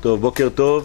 Tov.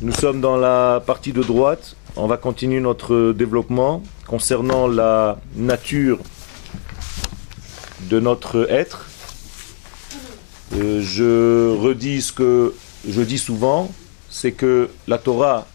Nous sommes dans la partie de droite. On va continuer notre développement concernant la nature de notre être. Euh, je redis ce que je dis souvent, c'est que la Torah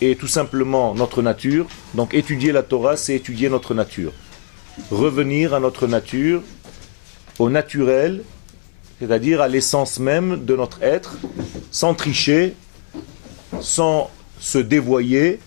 est tout simplement notre nature. Donc étudier la Torah, c'est étudier notre nature. Revenir à notre nature, au naturel, c'est-à-dire à, l'essence même de notre être, sans tricher, sans se dévoyer,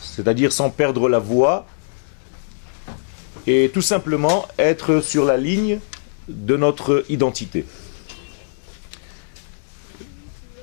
c'est-à-dire sans perdre la voix, et tout simplement être sur la ligne de notre identité.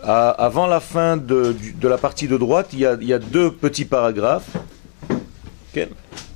avant la fin de, la partie de droite, il y a, deux petits paragraphes.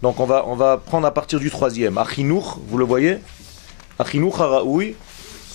Donc on va, on va prendre à partir du troisième. Achinour, vous le voyez? Achinour haraoui,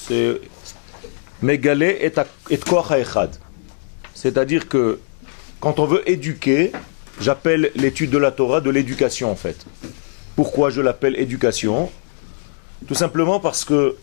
c'est Megale et, et C'est-à-dire que quand on veut éduquer, j'appelle l'étude de la Torah de l'éducation en fait. Pourquoi je l'appelle éducation? Tout simplement parce que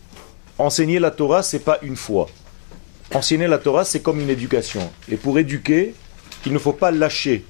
enseigner la Torah, c'est pas une fois. Enseigner la Torah, c'est comme une éducation. Et pour éduquer, il ne faut pas lâcher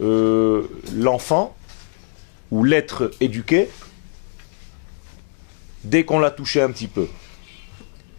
euh, l'enfant ou l'être éduqué dès qu'on l'a touché un petit peu.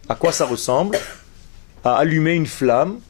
À quoi ça ressemble À allumer une flamme.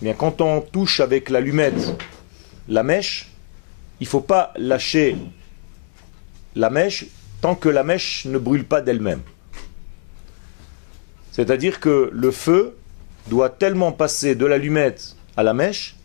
Bien, quand on touche avec l'allumette la mèche, il ne faut pas lâcher la mèche tant que la mèche ne brûle pas d'elle-même. C'est-à-dire que le feu doit tellement passer de l'allumette à la mèche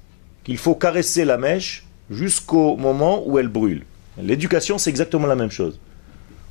qu'il faut caresser la mèche jusqu'au moment où elle brûle. L'éducation, c'est exactement la même chose.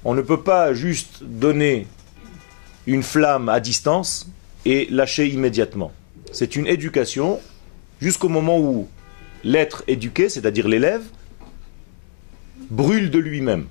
On ne peut pas juste donner une flamme à distance et lâcher immédiatement. C'est une éducation jusqu'au moment où l'être éduqué, c'est-à-dire l'élève, brûle de lui-même.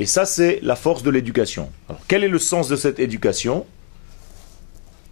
Et ça, c'est la force de l'éducation. Alors, quel est le sens de cette éducation?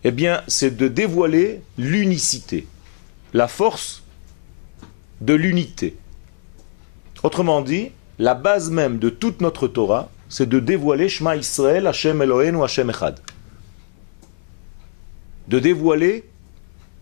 Eh bien, c'est de dévoiler l'unicité, la force de l'unité. Autrement dit, la base même de toute notre Torah, c'est de dévoiler Shema Israël, Hashem Elohim ou Hashem Echad. De dévoiler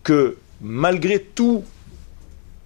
que malgré tous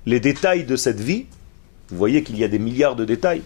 les détails de cette vie, vous voyez qu'il y a des milliards de détails.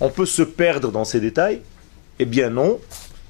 On peut se perdre dans ces détails. Eh bien non,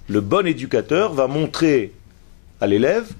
le bon éducateur va montrer à l'élève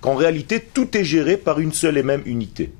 qu'en réalité tout est géré par une seule et même unité.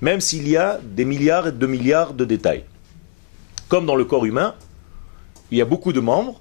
Même s'il y a des milliards et de milliards de détails. Comme dans le corps humain, il y a beaucoup de membres,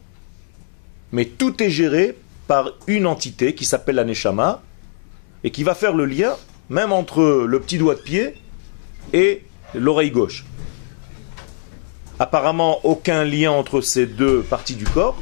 mais tout est géré par une entité qui s'appelle la Neshama et qui va faire le lien même entre le petit doigt de pied et l'oreille gauche. Apparemment, aucun lien entre ces deux parties du corps.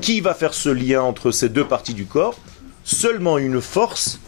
Qui va faire ce lien entre ces deux parties du corps? Seulement une force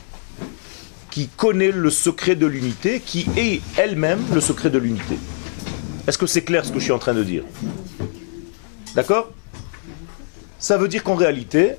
qui connaît le secret de l'unité, qui est elle-même le secret de l'unité. Est-ce que c'est clair ce que je suis en train de dire? D'accord? Ça veut dire qu'en réalité,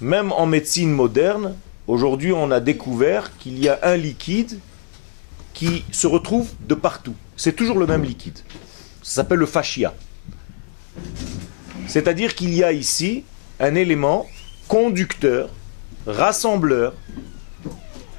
même en médecine moderne, aujourd'hui on a découvert qu'il y a un liquide qui se retrouve de partout. C'est toujours le même liquide. Ça s'appelle le fascia. C'est-à-dire qu'il y a ici un élément conducteur, rassembleur,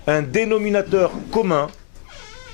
un dénominateur commun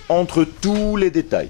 entre tous les détails.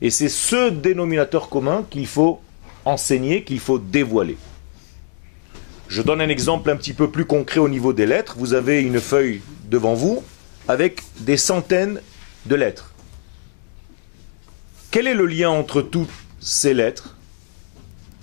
Et c'est ce dénominateur commun qu'il faut enseigner, qu'il faut dévoiler. Je donne un exemple un petit peu plus concret au niveau des lettres. Vous avez une feuille devant vous avec des centaines de lettres. Quel est le lien entre toutes ces lettres?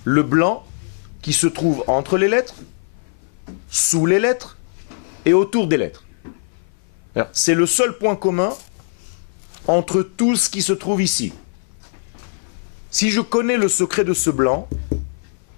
Le blanc qui se trouve entre les lettres, sous les lettres et autour des lettres. C'est le seul point commun entre tout ce qui se trouve ici. Si je connais le secret de ce blanc,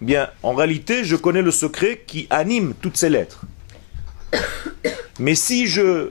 bien, en réalité, je connais le secret qui anime toutes ces lettres. Mais si je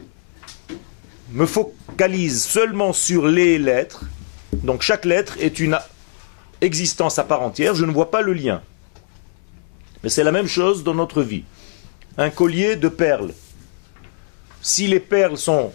me focalise seulement sur les lettres, donc chaque lettre est une existence à part entière, je ne vois pas le lien. Mais c'est la même chose dans notre vie. Un collier de perles. Si les perles sont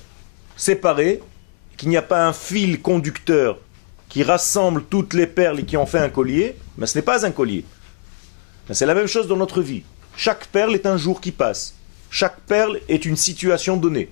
séparées, qu'il n'y a pas un fil conducteur qui rassemble toutes les perles et qui en fait un collier, mais ce n'est pas un collier. C'est la même chose dans notre vie. Chaque perle est un jour qui passe. Chaque perle est une situation donnée.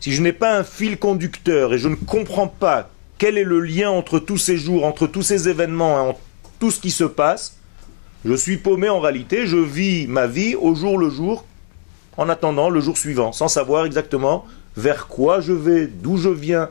Si je n'ai pas un fil conducteur et je ne comprends pas quel est le lien entre tous ces jours, entre tous ces événements, entre tout ce qui se passe, je suis paumé en réalité, je vis ma vie au jour le jour, en attendant le jour suivant, sans savoir exactement vers quoi je vais, d'où je viens.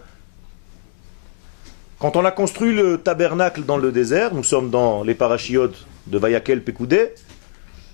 Quand on a construit le tabernacle dans le désert, nous sommes dans les parachiotes de Vayakel Pekoudé,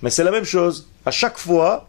mais c'est la même chose. À chaque fois,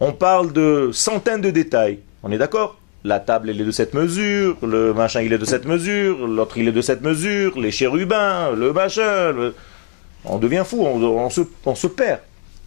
on parle de centaines de détails. On est d'accord? La table, elle est de cette mesure, le machin, il est de cette mesure, l'autre, il est de cette mesure, les chérubins, le machin. On devient fou, on, se, perd.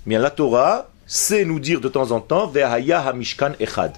Mais la Torah sait nous dire de temps en temps, Ve'haya hamishkan echad.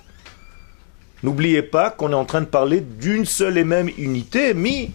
N'oubliez pas qu'on est en train de parler d'une seule et même unité, mais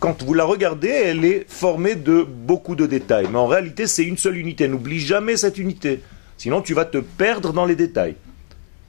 quand vous la regardez, elle est formée de beaucoup de détails. Mais en réalité, c'est une seule unité. N'oublie jamais cette unité. Sinon, tu vas te perdre dans les détails.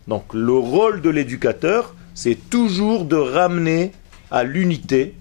Donc, le rôle de l'éducateur, c'est toujours de ramener à l'unité,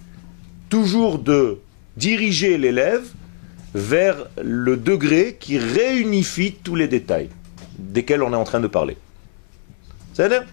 toujours de diriger l'élève vers le degré qui réunifie tous les détails desquels on est en train de parler. C'est-à-dire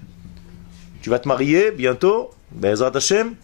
tu vas te marier bientôt, Bezrat Hashem,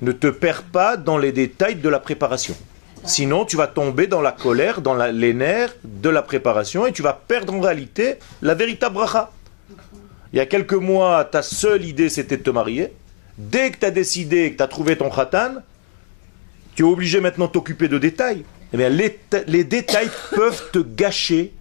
ne te perds pas dans les détails de la préparation. Sinon, tu vas tomber dans la colère, dans les nerfs de la préparation et tu vas perdre en réalité la véritable bracha. Il y a quelques mois, ta seule idée c'était de te marier. Dès que tu as décidé que tu as trouvé ton khatan, tu es obligé maintenant de t'occuper de détails. Eh les, détails peuvent te gâcher,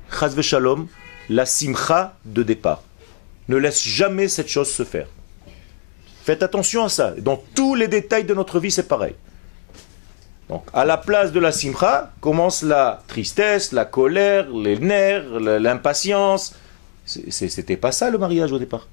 shalom, la simcha de départ. Ne laisse jamais cette chose se faire. Faites attention à ça. Dans tous les détails de notre vie, c'est pareil. Donc, à la place de la simcha, commence la tristesse, la colère, les nerfs, l'impatience. C'était pas ça le mariage au départ.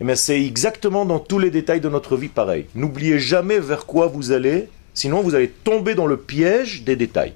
Mais eh c'est exactement dans tous les détails de notre vie pareil. N'oubliez jamais vers quoi vous allez, sinon vous allez tomber dans le piège des détails.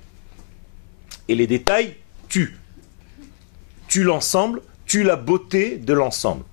Et les détails tuent. Tuent l'ensemble, tuent la beauté de l'ensemble.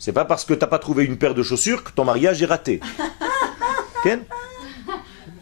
C'est pas parce que tu n'as pas trouvé une paire de chaussures que ton mariage est raté.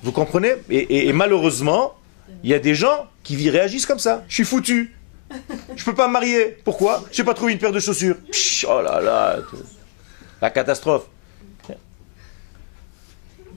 Vous comprenez et, malheureusement, il y a des gens qui réagissent comme ça. Je suis foutu. Je peux pas me marier. Pourquoi? Je n'ai pas trouvé une paire de chaussures. oh là là. La catastrophe.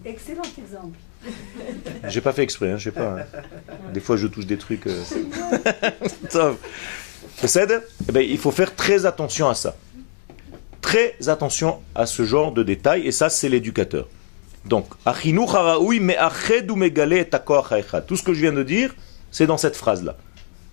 Excellent exemple. J'ai pas fait exprès, hein, je sais pas. Hein. Des fois, je touche des trucs. Euh... eh ben, il faut faire très attention à ça très attention à ce genre de détails, et ça, c'est l'éducateur. Donc, tout ce que je viens de dire, c'est dans cette phrase-là.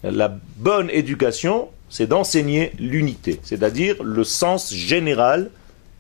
La bonne éducation, c'est d'enseigner l'unité, c'est-à-dire le sens général,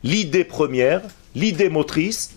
l'idée première, l'idée motrice.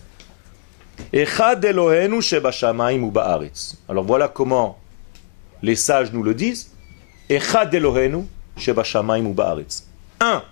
Alors voilà comment les sages nous le disent. Un,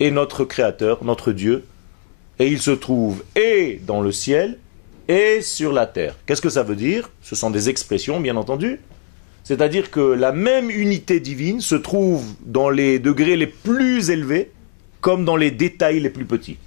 est notre Créateur, notre Dieu, et il se trouve et dans le ciel et sur la terre. Qu'est-ce que ça veut dire? Ce sont des expressions, bien entendu. C'est-à-dire que la même unité divine se trouve dans les degrés les plus élevés comme dans les détails les plus petits.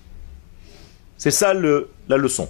C'est ça la leçon.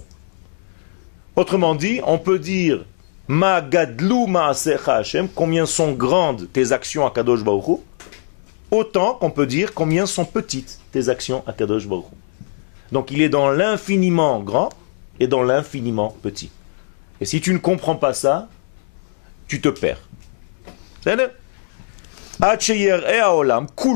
Autrement dit, on peut dire Ma gadlou Hashem, combien sont grandes tes actions à Kadosh Baruch autant qu'on peut dire combien sont petites tes actions à Kadosh Baruch. Donc il est dans l'infiniment grand et dans l'infiniment petit. Et si tu ne comprends pas ça, tu te perds.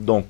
Donc,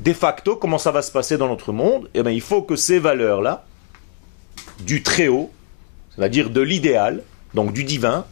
de facto, comment ça va se passer dans notre monde? Eh bien, il faut que ces valeurs-là, du très haut, c'est-à-dire de l'idéal, donc du divin,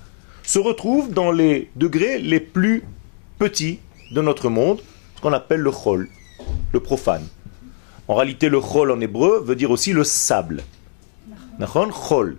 se retrouve dans les degrés les plus petits de notre monde, ce qu'on appelle le chol, le profane. En réalité, le chol en hébreu veut dire aussi le sable. Chol.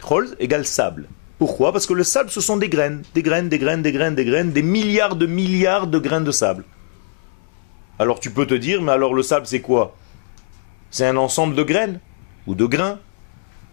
Chol égale sable. Pourquoi? Parce que le sable, ce sont des graines, des graines, des graines, des graines, des graines, des milliards de milliards de graines de sable. Alors tu peux te dire, mais alors le sable, c'est quoi? C'est un ensemble de graines ou de grains?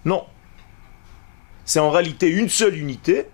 Non. C'est en réalité une seule unité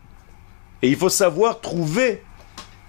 et il faut savoir trouver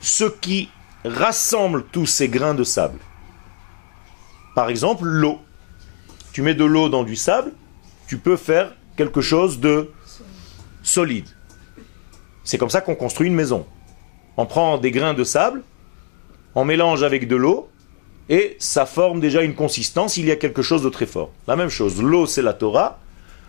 ce qui rassemble tous ces grains de sable. Par exemple, l'eau. Tu mets de l'eau dans du sable, tu peux faire quelque chose de solide. C'est comme ça qu'on construit une maison. On prend des grains de sable, on mélange avec de l'eau, et ça forme déjà une consistance, il y a quelque chose de très fort. La même chose, l'eau c'est la Torah,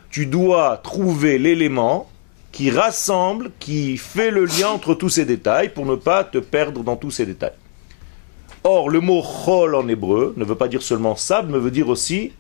tu dois trouver l'élément qui rassemble, qui fait le lien entre tous ces détails pour ne pas te perdre dans tous ces détails. Or, le mot chol en hébreu ne veut pas dire seulement sable, mais veut dire aussi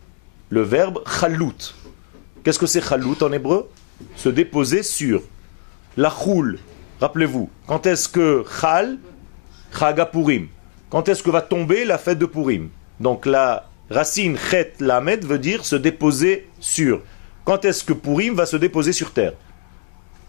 le verbe chalout. Qu'est-ce que c'est chalout en hébreu? Se déposer sur. La choule, rappelez-vous, quand est-ce que chal, chagapurim, quand est-ce que va tomber la fête de Purim Donc la racine chet lamed veut dire se déposer sur. Quand est-ce que Purim va se déposer sur terre?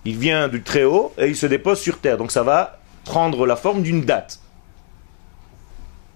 Il vient du très haut et il se dépose sur terre. Donc ça va prendre la forme d'une date.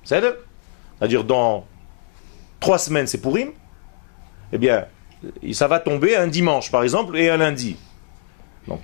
C'est-à-dire dans trois semaines c'est Purim. Eh bien, ça va tomber un dimanche par exemple et un lundi. Donc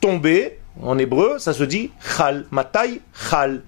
tomber en hébreu, ça se dit chal, matai chal.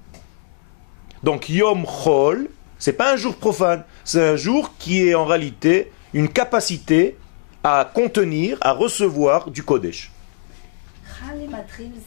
Donc Yom Chol, c'est pas un jour profane, c'est un jour qui est en réalité une capacité à contenir, à recevoir du Kodesh.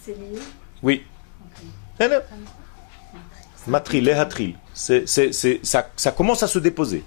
C'est lié Oui. Matril, hatril. C'est, ça, ça commence à se déposer.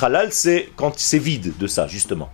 Halal, c'est quand c'est vide de ça, justement.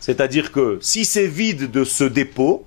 C'est-à-dire que si c'est vide de ce dépôt,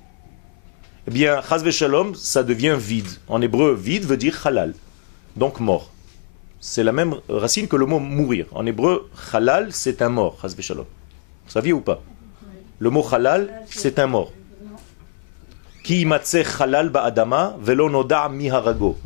eh bien, chazve shalom, ça devient vide. En hébreu, vide veut dire halal, donc mort. C'est la même racine que le mot mourir. En hébreu, halal, c'est un mort, chazve shalom. Vous saviez ou pas? Le mot halal, c'est un mort. Ki halal ba'adama velo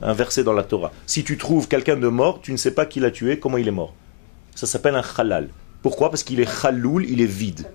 Un verset dans la Torah. Si tu trouves quelqu'un de mort, tu ne sais pas qui l'a tué, comment il est mort. Ça s'appelle un halal. Pourquoi? Parce qu'il est chaloul, il est vide.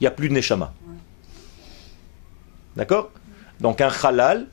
Il n'y a plus de neshama. D'accord? Donc un halal,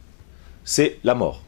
c'est la mort.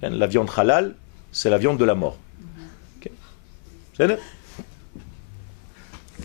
La viande halal, c'est la viande de la mort.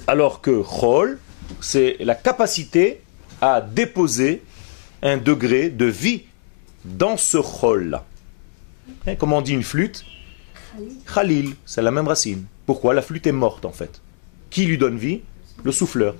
Alors que chol, c'est la capacité à déposer un degré de vie dans ce chol-là. Comment on dit une flûte Khalil, c'est la même racine. Pourquoi La flûte est morte en fait? Qui lui donne vie? Le souffleur.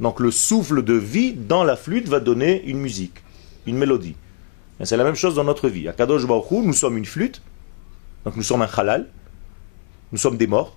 Donc le souffle de vie dans la flûte va donner une musique une mélodie. C'est la même chose dans notre vie. À Kadosh Baruch nous sommes une flûte, donc nous sommes un halal, nous sommes des morts.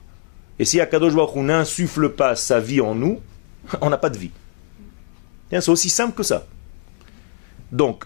Et si Akadosh Baruch n'insuffle pas sa vie en nous, on n'a pas de vie. C'est aussi simple que ça. Donc,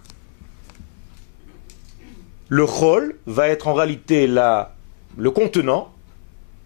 le chol va être en réalité le contenant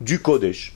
du Kodesh.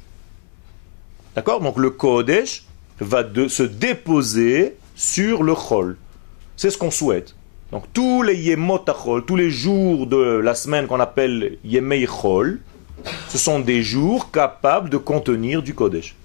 D'accord? Donc le Kodesh va se déposer sur le chol. C'est ce qu'on souhaite. Donc tous les Yemotachol, tous les jours de la semaine qu'on appelle Yemei Chol, ce sont des jours capables de contenir du Kodesh.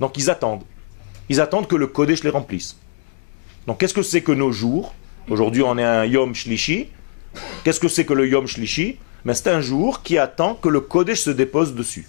Donc ils attendent. Ils attendent que le Kodesh les remplisse. Donc qu'est-ce que c'est que nos jours? Aujourd'hui on est un Yom Shlishi. Qu'est-ce que c'est que le Yom Shlishi? Mais c'est un jour qui attend que le Kodesh se dépose dessus.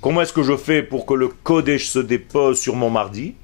Comment est-ce que je fais pour que le Kodesh se dépose sur mon mardi?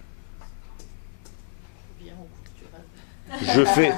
Je fais,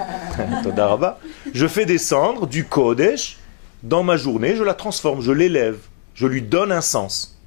je fais descendre du Kodesh dans ma journée, je la transforme, je l'élève, je lui donne un sens.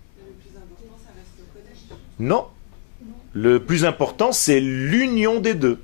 Non. Le plus important, c'est l'union des deux.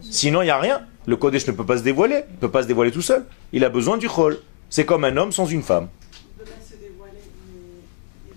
Sinon, il n'y a rien. Le Kodesh ne peut pas se dévoiler. Il ne peut pas se dévoiler tout seul. Il a besoin du Chol. C'est comme un homme sans une femme.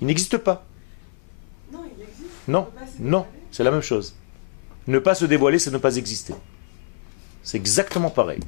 Il n'existe pas. Non, non, c'est la même chose. Ne pas se dévoiler, c'est ne pas exister. C'est exactement pareil.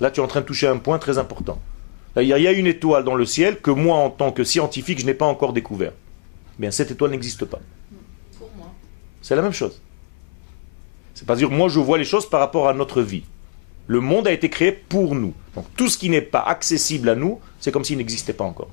Là, tu es en train de toucher un point très important. Il y a une étoile dans le ciel que moi, en tant que scientifique, je n'ai pas encore découvert. Bien, cette étoile n'existe pas. C'est la même chose. C'est pas dire, moi, je vois les choses par rapport à notre vie. Le monde a été créé pour nous. Donc, tout ce qui n'est pas accessible à nous, c'est comme s'il n'existait pas encore.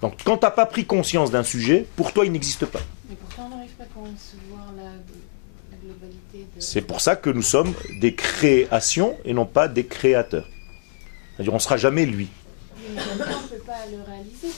Donc, quand tu n'as pas pris conscience d'un sujet, pour toi, il n'existe pas. Mais pourtant, on n'arrive pas à concevoir la c'est pour ça que nous sommes des créations et non pas des créateurs. C'est-à-dire on ne sera jamais lui. On peut le réaliser.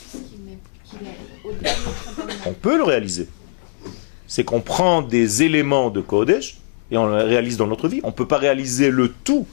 C'est qu'on prend des éléments de Kodesh et on le réalise dans notre vie. On ne peut pas réaliser le tout,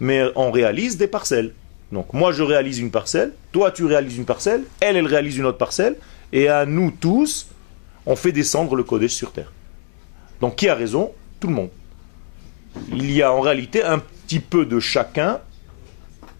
mais on réalise des parcelles. Donc moi je réalise une parcelle, toi tu réalises une parcelle, elle elle réalise une autre parcelle, et à nous tous, on fait descendre le Kodesh sur terre. Donc qui a raison? Tout le monde. Il y a en réalité un petit peu de chacun.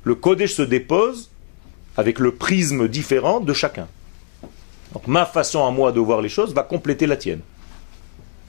Le Kodesh se dépose avec le prisme différent de chacun. Donc ma façon à moi de voir les choses va compléter la tienne.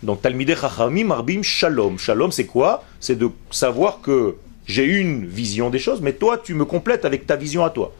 Donc Talmideh Chachamim Marbim Shalom. Shalom c'est quoi? C'est de savoir que j'ai une vision des choses, mais toi tu me complètes avec ta vision à toi.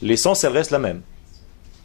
L'essence elle reste la même.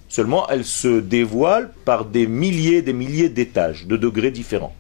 Seulement elle se dévoile par des milliers des milliers d'étages, de degrés différents.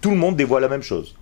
Tout le monde dévoile la même chose.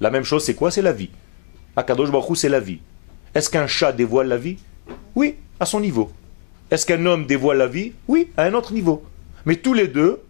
La même chose c'est quoi? C'est la vie. Akadosh Baruch c'est la vie. Est-ce qu'un chat dévoile la vie? Oui, à son niveau. Est-ce qu'un homme dévoile la vie Oui, à un autre niveau. Mais tous les deux,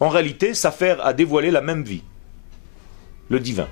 en réalité, s'affairent à dévoiler la même vie, le divin.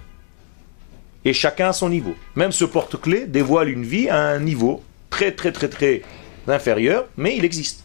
Et chacun à son niveau. Même ce porte-clés dévoile une vie à un niveau très très très très inférieur, mais il existe.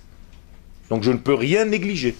Donc je ne peux rien négliger.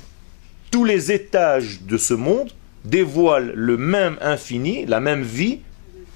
Tous les étages de ce monde dévoilent le même infini, la même vie,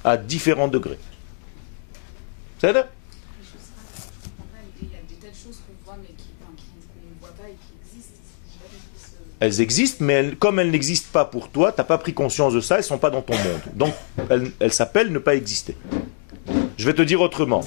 à différents degrés. C'est ça Il y a des tas de choses qu'on voit mais qui, enfin, qui- qu'on ne voit pas et qui existent. Je sais pas Elles existent, mais comme elles n'existent pas pour toi, tu n'as pas pris conscience de ça, elles ne sont pas dans ton monde. Donc, elles, s'appellent ne pas exister. Je vais te dire autrement.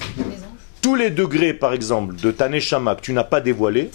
Tous les degrés, par exemple, de ta neshama que tu n'as pas dévoilé,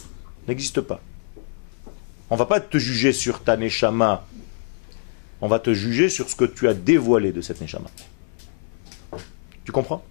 n'existent pas. On va pas te juger sur ta neshama, on va te juger sur ce que tu as dévoilé de cette neshama. Tu comprends?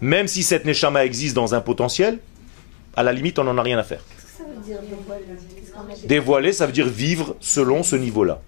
Même si cette neshama existe dans un potentiel, à la limite, on n'en a rien à faire. Dévoiler, ça veut dire vivre selon ce niveau-là.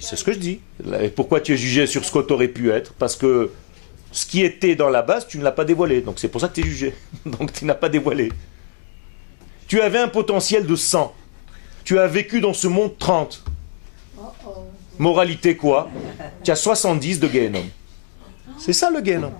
C'est ce que je dis. Et pourquoi tu es jugé sur ce que tu aurais pu être? Parce que ce qui était dans la base, tu ne l'as pas dévoilé. Donc c'est pour ça que tu es jugé. Donc tu n'as pas dévoilé. Tu avais un potentiel de 100. Tu as vécu dans ce monde 30. Oh, oh. Moralité quoi? Tu as 70 de Gehenom. C'est ça le Gehenom.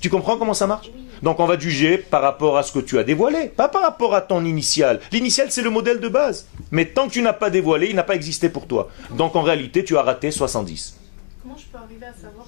Tu comprends comment ça marche? Donc on va juger par rapport à ce que tu as dévoilé, pas par rapport à ton initial. L'initial c'est le modèle de base. Mais tant que tu n'as pas dévoilé, il n'a pas existé pour toi. Donc en réalité, tu as raté 70. Comment je peux arriver à savoir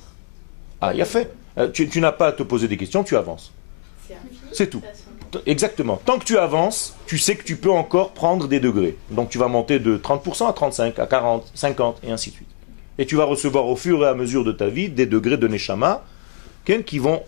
Ah, il a fait. Euh, Tu, tu n'as pas à te poser des questions, tu avances. c'est tout. Exactement. Tant que tu avances, tu sais que tu peux encore prendre des degrés. Donc tu vas monter de 30% à 35, à 40, 50 et ainsi de suite. Et tu vas recevoir au fur et à mesure de ta vie des degrés de Neshama qui vont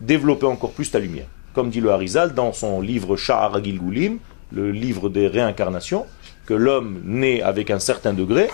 développer encore plus ta lumière. Comme dit le Harizal dans son livre Sha'ar Gilgulim, le livre des réincarnations, que l'homme naît avec un certain degré,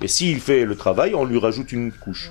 et s'il fait le travail, on lui rajoute une couche.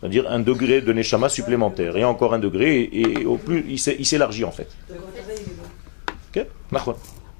C'est-à-dire un degré de Neshama supplémentaire, et encore un degré, et, et au plus, il s'é- il s'élargit en fait. Donc en fait,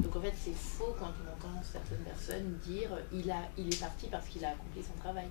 donc, en fait, c'est faux quand on entend certaines personnes dire il, a, il est parti parce qu'il a accompli son travail.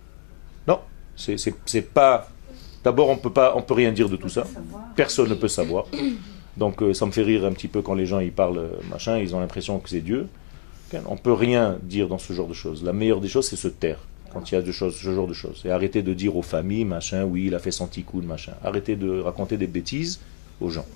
Non, c'est pas. D'abord, on peut pas, on peut rien dire de tout ça. Personne ne peut savoir. Donc, euh, ça me fait rire un petit peu quand les gens ils parlent euh, machin, ils ont l'impression que c'est Dieu. On peut rien dire dans ce genre de choses. La meilleure des choses, c'est se taire quand il y a de choses, ce genre de choses. Et arrêter de dire aux familles, machin, oui, il a fait son tikkun, machin. Arrêtez de raconter des bêtises aux gens.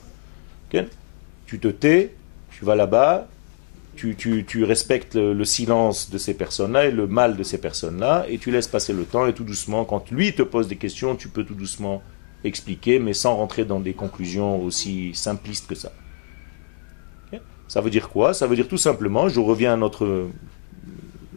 Tu te tais, tu vas là-bas, tu, respectes le, le silence de ces personnes-là et le mal de ces personnes-là, et tu laisses passer le temps, et tout doucement, quand lui te pose des questions, tu peux tout doucement expliquer, mais sans rentrer dans des conclusions aussi simplistes que ça. Ça veut dire quoi? Ça veut dire tout simplement, je reviens à notre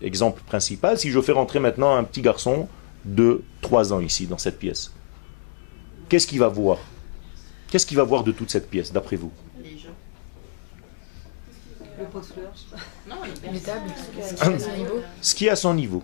exemple principal, si je fais rentrer maintenant un petit garçon de 3 ans ici, dans cette pièce, qu'est-ce qu'il va voir? Qu'est-ce qu'il va voir de toute cette pièce, d'après vous? Le pot de fleurs. Non, les tables, euh, ce qui est à son niveau. ce qui est à son niveau.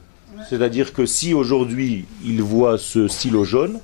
C'est-à-dire que si aujourd'hui il voit ce stylo jaune,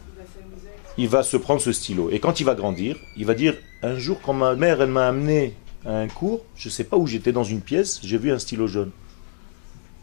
il va se prendre ce stylo. Et quand il va grandir, il va dire Un jour, quand ma mère elle m'a amené à un cours, je ne sais pas où j'étais dans une pièce, j'ai vu un stylo jaune.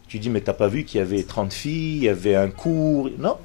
Tu dis Mais t'as pas vu qu'il y avait 30 filles, il y avait un cours Non.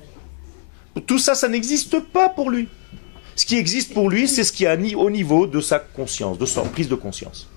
Tout ça, ça n'existe pas pour lui. Ce qui existe pour lui, c'est ce qui est ni- au niveau de sa conscience, de sa prise de conscience.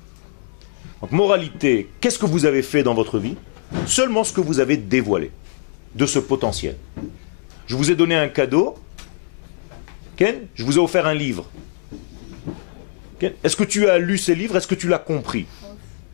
Donc, moralité, qu'est-ce que vous avez fait dans votre vie? Seulement ce que vous avez dévoilé de ce potentiel. Je vous ai donné un cadeau. Ken, je vous ai offert un livre. Est-ce que tu as lu ces livres? Est-ce que tu l'as compris?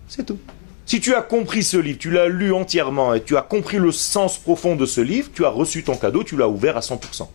C'est tout. Si tu as compris ce livre, tu l'as lu entièrement et tu as compris le sens profond de ce livre, tu as reçu ton cadeau, tu l'as ouvert à 100%.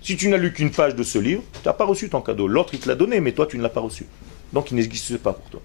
Si tu n'as lu qu'une page de ce livre, tu n'as pas reçu ton cadeau. L'autre, il te l'a donné, mais toi, tu ne l'as pas reçu. Donc, il n'existe pas pour toi.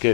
Qui.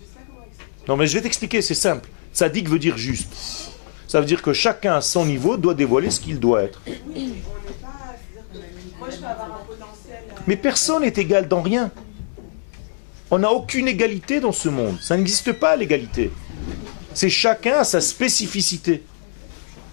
Je sais pas comment expliquer. Non, mais je vais t'expliquer, c'est simple. Tzadik veut dire juste. Ça veut dire que chacun à son niveau doit dévoiler ce qu'il doit être. Euh, Mais personne n'est égal dans rien. On n'a aucune égalité dans ce monde. Ça n'existe pas l'égalité. C'est chacun à sa spécificité.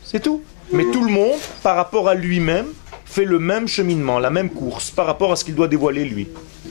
C'est tout. Mais tout le monde, par rapport à lui-même, fait le même cheminement, la même course, par rapport à ce qu'il doit dévoiler lui.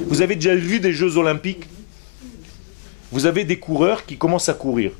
Vous avez déjà vu des Jeux olympiques? Vous avez des coureurs qui commencent à courir.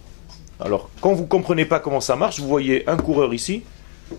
Alors, quand vous ne comprenez pas comment ça marche, vous voyez un coureur ici,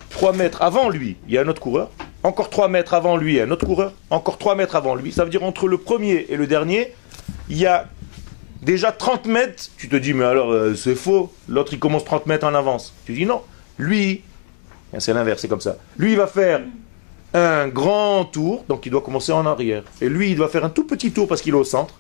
3 mètres avant lui, il y a un autre coureur, encore 3 mètres avant lui, il y a un autre coureur, encore 3 mètres avant lui. Ça veut dire entre le premier et le dernier, il y a déjà 30 mètres. Tu te dis, mais alors euh, c'est faux, l'autre il commence 30 mètres en avance. Tu dis non, lui, c'est l'inverse, c'est comme ça. Lui il va faire un grand tour, donc il doit commencer en arrière. Et lui il doit faire un tout petit tour parce qu'il est au centre,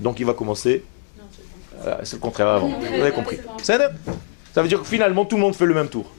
donc il va commencer Non, c'est le contraire. euh, c'est le contraire avant. Vous avez compris. Ça veut dire que finalement tout le monde fait le même tour.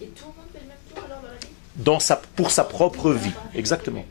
Et tout le monde fait le même tour alors dans la vie? Dans sa, pour sa propre vie. Exactement.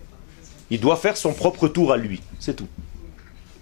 Il doit faire son propre tour à lui. C'est tout.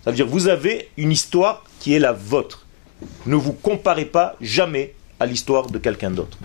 Ça veut dire vous avez une histoire qui est la vôtre. Ne vous comparez pas jamais à l'histoire de quelqu'un d'autre.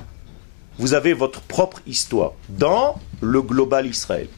Vous avez votre propre histoire dans le global Israël.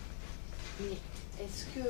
Mais est-ce que,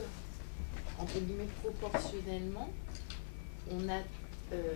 entre guillemets, proportionnellement, on a, euh,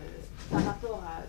par rapport à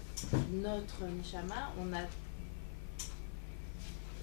notre Neshama, on a.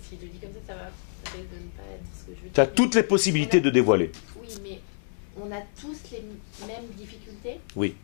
Si je le dis comme ça, ça va peut-être de ne pas être ce que je veux dire. Tu as toutes les possibilités de dévoiler. Oui, mais on a tous les mêmes difficultés Oui.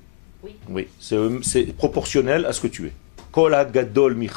Oui. Oui, c'est proportionnel à ce que tu es. Gadol mi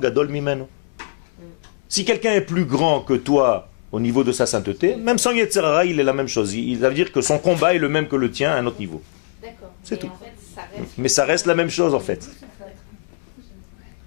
gadol mimeno. Si quelqu'un est plus grand que toi au niveau de sa sainteté, même sans Yetzerara, il est la même chose. Il ça veut dire que son combat est le même que le tien à un autre niveau. D'accord. C'est Mais tout. En fait, ça reste. Mais ça reste la même chose en fait.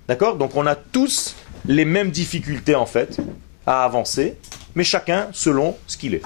D'accord? Donc on a tous les mêmes difficultés en fait à avancer, mais chacun selon ce qu'il est.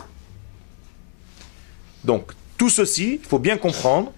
Donc tout ceci, il faut bien comprendre,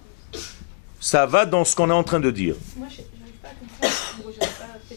ça va dans ce qu'on est en train de dire. Moi, je n'arrive pas à comprendre. Pas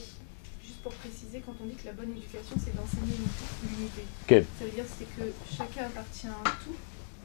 Juste pour préciser, quand on dit que la bonne éducation, c'est d'enseigner l'unité. Quel Ça veut dire que chacun appartient à un tout.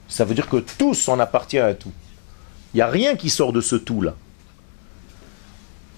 Ça veut dire que tous on appartient à un tout. Il n'y a rien qui sort de ce tout-là.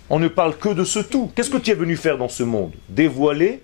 On ne parle que de ce tout. Qu'est-ce que tu es venu faire dans ce monde? Dévoiler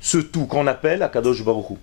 ce tout qu'on appelle Akadosh Baruch Hu.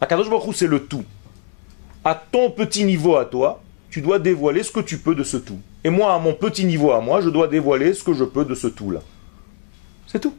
Akadosh Baruch Hu, c'est le tout. À ton petit niveau à toi, tu dois dévoiler ce que tu peux de ce tout. Et moi, à mon petit niveau à moi, je dois dévoiler ce que je peux de ce tout-là. C'est tout.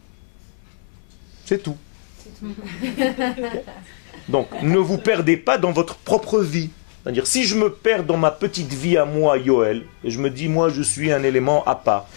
C'est tout. Donc, ne vous perdez pas dans votre propre vie. C'est-à-dire, si je me perds dans ma petite vie à moi, Yoel, et je me dis, moi, je suis un élément à part.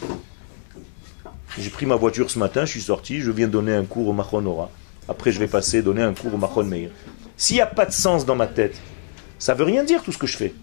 J'ai pris ma voiture ce matin, je suis sorti, je viens donner un cours au Machon Ora. Après, je vais passer donner un cours au Machon Meir. S'il n'y a pas de sens dans ma tête, ça veut rien dire tout ce que je fais.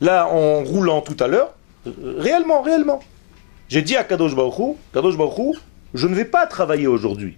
Là, en roulant tout à l'heure, euh, réellement, réellement, j'ai dit à Kadosh Baruch Hu, Kadosh Baruch Hu, je ne vais pas travailler aujourd'hui.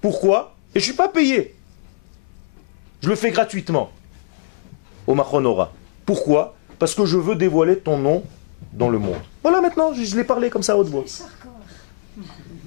Pourquoi? Et je ne suis pas payé. Je le fais gratuitement au Machonora. Pourquoi? Parce que je veux dévoiler ton nom dans le monde. Voilà maintenant, je, je l'ai parlé comme ça à haute voix.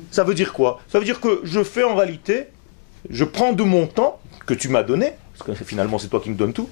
Ça veut dire quoi? Ça veut dire que je fais en réalité, je prends de mon temps que tu m'as donné, parce que finalement c'est toi qui me donnes tout,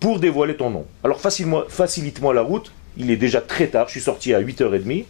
pour dévoiler ton nom. Alors facilite-moi la route, il est déjà très tard, je suis sorti à 8h30,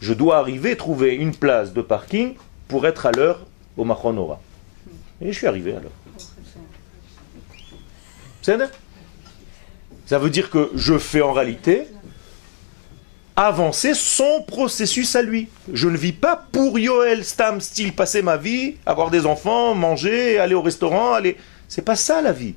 je dois arriver, trouver une place de parking pour être à l'heure au Machonora. Et je suis arrivé à l'heure. Ça veut dire que je fais en réalité avancer son processus à lui. Je ne vis pas pour Yoel Stam, style passer ma vie, avoir des enfants, manger, aller au restaurant, aller. C'est pas ça la vie.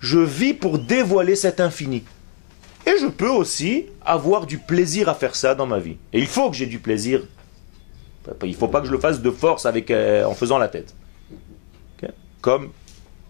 Je vis pour dévoiler cet infini. Et je peux aussi avoir du plaisir à faire ça dans ma vie. Et il faut que j'ai du plaisir. Il ne faut pas que je le fasse de force avec, euh, en faisant la tête. comme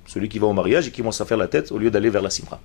celui qui va au mariage et qui commence à faire la tête au lieu d'aller vers la simra.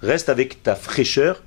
Reste avec ta fraîcheur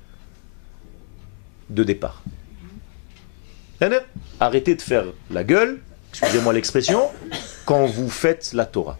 de départ. Arrêtez de faire la gueule, excusez-moi l'expression, quand vous faites la Torah.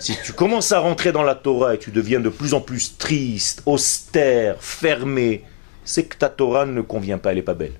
Si tu commences à rentrer dans la Torah et tu deviens de plus en plus triste, austère, fermé, c'est que ta Torah ne convient pas, elle n'est pas belle.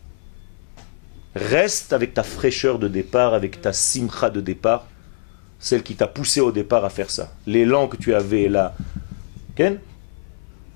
Reste avec ta fraîcheur de départ, avec ta simcha de départ, celle qui t'a poussé au départ à faire ça. L'élan que tu avais là, Ken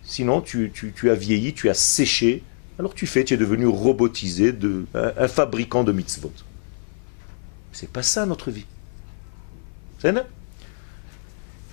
Sinon, tu, as vieilli, tu as séché, alors tu fais, tu es devenu robotisé, de, un, fabricant de mitzvot. C'est pas ça notre vie. C'est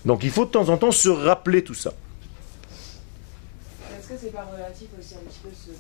Donc il faut de temps en temps se rappeler tout ça. Est-ce que c'est pas relatif aussi un petit peu ce,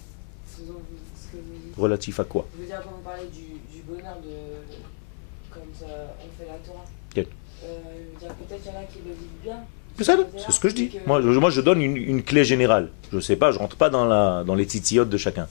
ce, que vous dites? Relatif à quoi? Je veux dire, quand on parlait du, du bonheur de. Comme ça, on fait la Torah. Quel euh, peut-être qu'il y en a qui le vivent bien. C'est ce que je dis. Moi, je, donne une, clé générale. Je ne sais pas, je rentre pas dans, la, dans les titillotes de chacun.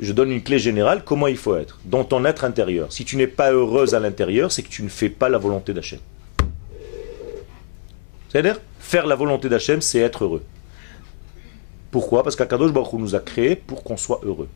Je donne une clé générale, comment il faut être, dans ton être intérieur. Si tu n'es pas heureuse à l'intérieur, c'est que tu ne fais pas la volonté d'Hachem. C'est-à-dire, faire la volonté d'Hachem, c'est être heureux. Pourquoi? Parce qu'Akadosh Baruch nous a créés pour qu'on soit heureux.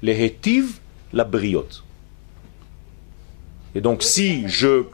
Les hétives, la briotte. Et donc, si je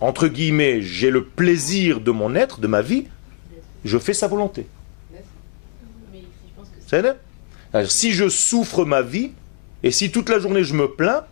entre guillemets, j'ai le plaisir de mon être, de ma vie, je fais sa volonté. Alors, si je souffre ma vie, et si toute la journée je me plains,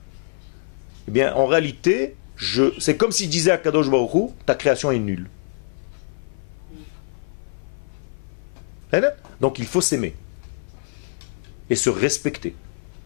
eh bien, en réalité, c'est comme s'il disait à Kadosh Baruch ta création est nulle. Donc il faut s'aimer et se respecter.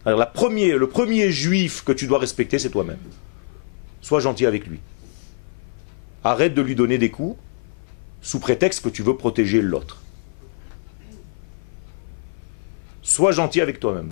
Le premier juif que tu dois respecter, c'est toi-même. Sois gentil avec lui. Arrête de lui donner des coups sous prétexte que tu veux protéger l'autre. Sois gentil avec toi-même.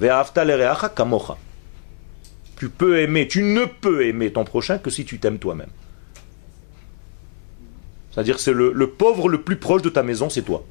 Tu peux aimer, tu ne peux aimer ton prochain que si tu t'aimes toi-même. C'est-à-dire c'est le, le pauvre le plus proche de ta maison, c'est toi.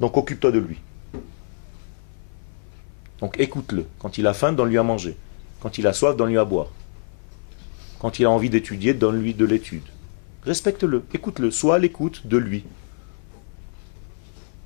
Donc occupe-toi de lui. Donc écoute-le. Quand il a faim, donne-lui à manger. Quand il a soif, donne-lui à boire. Quand il a envie d'étudier, donne-lui de l'étude. Respecte-le, écoute-le, sois à l'écoute de lui.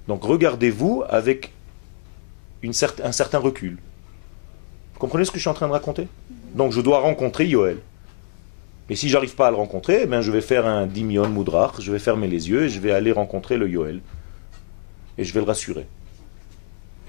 Donc regardez-vous avec une un certain recul. Vous comprenez ce que je suis en train de raconter? Donc je dois rencontrer Yoel. Et si j'arrive pas à le rencontrer, eh je vais faire un dimion moudrar, je vais fermer les yeux et je vais aller rencontrer le Yoel. Et je vais le rassurer.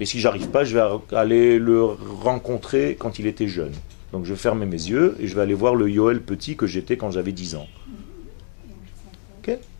Et si j'arrive pas, je vais aller le rencontrer quand il était jeune. Donc je vais fermer mes yeux et je vais aller voir le Yoel petit que j'étais quand j'avais 10 ans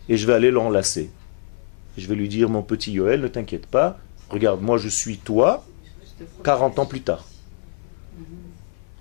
et je vais aller l'enlacer. Je vais lui dire, mon petit Yoel, ne t'inquiète pas, regarde, moi je suis toi 40 ans plus tard.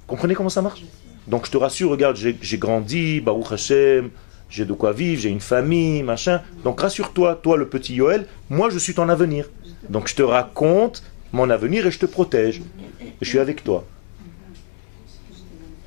Comprenez comment ça marche? Donc je te rassure, regarde, j'ai grandi, Baruch Hashem, j'ai de quoi vivre, j'ai une famille, machin. Donc rassure-toi, toi le petit Yoel, moi je suis ton avenir. Donc je te raconte mon avenir et je te protège. Je suis avec toi.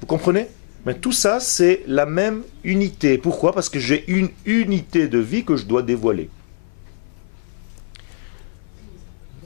Vous comprenez? Mais tout ça, c'est la même unité. Pourquoi? Parce que j'ai une unité de vie que je dois dévoiler.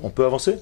On peut avancer?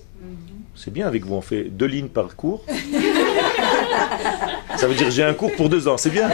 C'est bien avec vous, on fait deux lignes par cours. Ça veut dire j'ai un cours pour deux ans, c'est bien?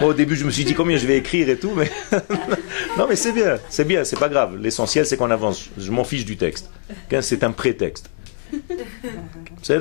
au début, je me suis dit combien je vais écrire et tout, mais non, mais c'est bien, c'est bien, c'est pas grave. L'essentiel, c'est qu'on avance. Je m'en fiche du texte. C'est un prétexte. C'est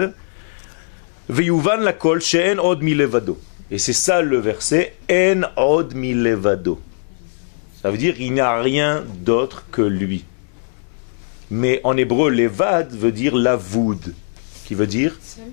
Veyuvan la kol she'en od milevado. Et c'est ça le verset en od milevado. Ça veut dire il n'y a rien d'autre que lui. Mais en hébreu, levad veut dire lavoud, qui veut dire seul.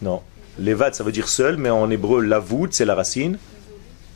Non, levad ça veut dire seul, mais en hébreu lavoud c'est la racine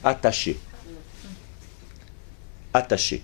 attaché. Attaché.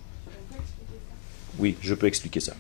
Oui, je peux expliquer ça.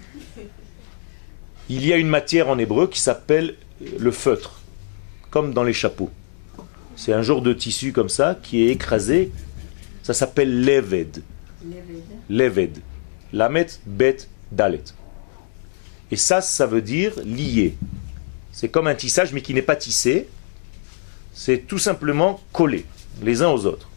Il y a une matière en hébreu qui s'appelle le feutre comme dans les chapeaux. C'est un genre de tissu comme ça qui est écrasé. Ça s'appelle leved. Leved. Lamet, bet, dalet. Et ça, ça veut dire lié. C'est comme un tissage, mais qui n'est pas tissé. C'est tout simplement collé, les uns aux autres.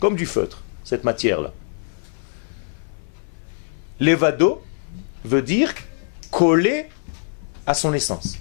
Comme du feutre, cette matière-là. Levado veut dire coller à son essence.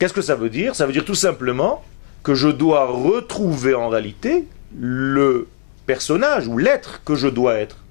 Qu'est-ce que ça veut dire? Ça veut dire tout simplement que je dois retrouver en réalité le personnage ou l'être que je dois être.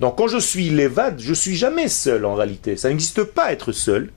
Donc quand je suis l'évade, je suis jamais seul en réalité. Ça n'existe pas être seul.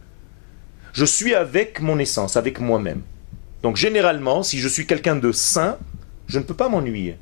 Je suis avec mon essence, avec moi-même. Donc généralement, si je suis quelqu'un de saint, je ne peux pas m'ennuyer.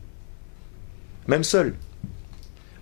Même seul.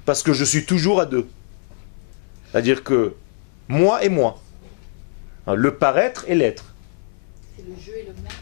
Parce que je suis toujours à deux. C'est-à-dire que moi et moi. Le paraître et l'être. C'est le jeu et le maître.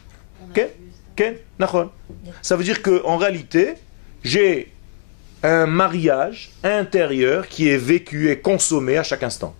Ça. Veut dire qu'en réalité, j'ai un mariage intérieur qui est vécu et consommé à chaque instant.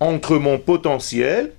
Entre mon potentiel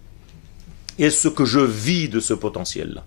et ce que je vis de ce potentiel-là.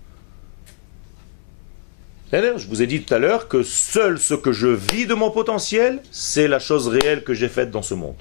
Je vous ai dit tout à l'heure que seul ce que je vis de mon potentiel, c'est la chose réelle que j'ai faite dans ce monde.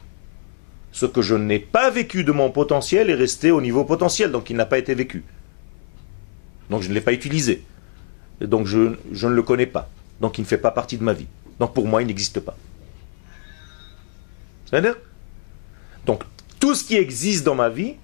Ce que je n'ai pas vécu de mon potentiel est resté au niveau potentiel, donc il n'a pas été vécu. Donc je ne l'ai pas utilisé. Donc je, je ne le connais pas. Donc il ne fait pas partie de ma vie. Donc pour moi, il n'existe pas. C'est-à-dire Donc tout ce qui existe dans ma vie,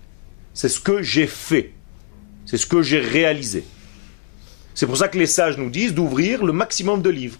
c'est ce que j'ai fait. C'est ce que j'ai réalisé. C'est pour ça que les sages nous disent d'ouvrir le maximum de livres.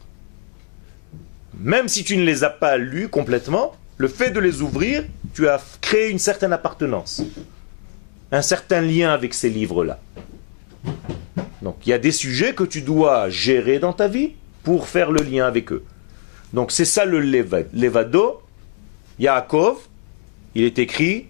Même si tu ne les as pas lus complètement, le fait de les ouvrir, tu as créé une certaine appartenance, un certain lien avec ces livres-là. Donc il y a des sujets que tu dois gérer dans ta vie pour faire le lien avec eux. Donc c'est ça le levad. levado. Yaakov, il est écrit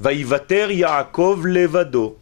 Vaïvater Yaakov levado.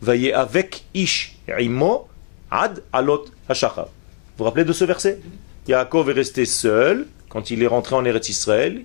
Vaillez avec Ish Imo ad alot hashachar. Vous vous rappelez de ce verset? Yaakov est resté seul quand il est rentré en Eretz Israël.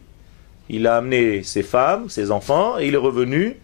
Il a amené ses femmes, ses enfants, et il est revenu.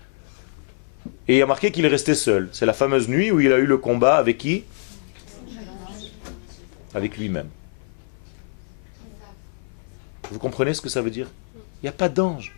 Et il a marqué qu'il est resté seul. C'est la fameuse nuit où il a eu le combat avec qui? Avec lui-même. Vous comprenez ce que ça veut dire? Il n'y a pas d'ange.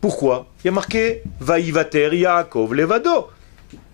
Pourquoi? Il y a marqué Vaïvater Yaakov Levado.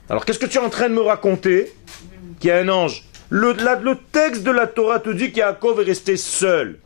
Alors qu'est-ce que tu es en train de me raconter? Qu'il y a un ange. Le, texte de la Torah te dit qu'Yaakov est resté seul.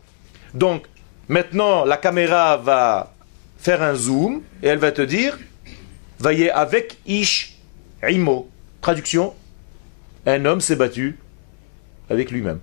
Donc maintenant la caméra va faire un zoom et elle va te dire Vaillez avec Ish Imo. Traduction Un homme s'est battu avec lui-même.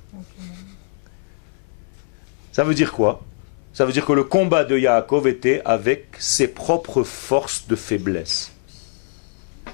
Ça veut dire quoi? Ça veut dire que le combat de Yaakov était avec ses propres forces de faiblesse.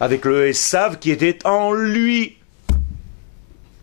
Avec le Esav qui était en lui.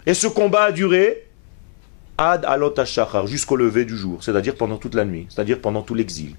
Et ce combat a duré ad alot jusqu'au lever du jour, c'est-à-dire pendant toute la nuit, c'est-à-dire pendant tout l'exil,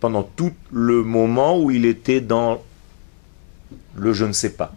pendant tout le moment où il était dans le je ne sais pas,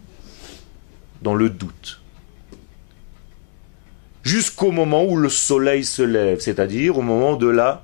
dans le doute. Jusqu'au moment où le soleil se lève, c'est-à-dire au moment de la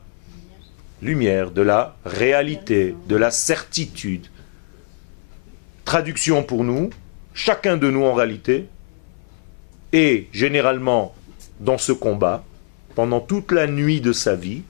lumière, de la réalité, de la certitude. Traduction pour nous, chacun de nous en réalité est généralement dans ce combat pendant toute la nuit de sa vie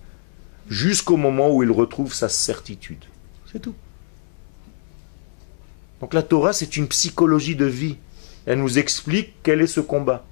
jusqu'au moment où il retrouve sa certitude. C'est tout. Donc la Torah, c'est une psychologie de vie. Elle nous explique quel est ce combat.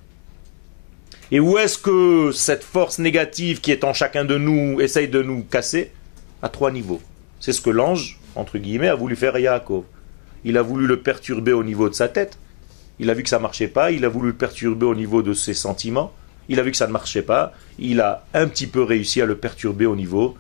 Et où est-ce que cette force négative qui est en chacun de nous essaye de nous casser? À trois niveaux. C'est ce que l'ange, entre guillemets, a voulu faire à Yaakov. Il a voulu le perturber au niveau de sa tête. Il a vu que ça ne marchait pas. Il a voulu le perturber au niveau de ses sentiments. Il a vu que ça ne marchait pas. Il a un petit peu réussi à le perturber au niveau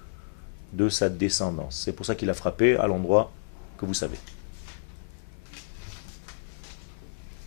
de sa descendance. C'est pour ça qu'il a frappé à l'endroit que vous savez.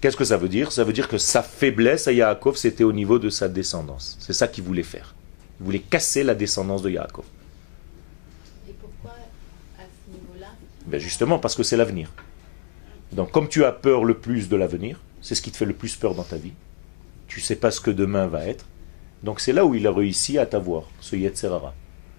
Qu'est-ce que ça veut dire? Ça veut dire que sa faiblesse à Yaakov, c'était au niveau de sa descendance. C'est ça qu'il voulait faire. Il voulait casser la descendance de Yaakov. Et pourquoi à ce niveau-là? Ben justement, parce que c'est l'avenir. Donc, comme tu as peur le plus de l'avenir, c'est ce qui te fait le plus peur dans ta vie. Tu sais pas ce que demain va être. Donc, c'est là où il a réussi à t'avoir, ce Yetzerara.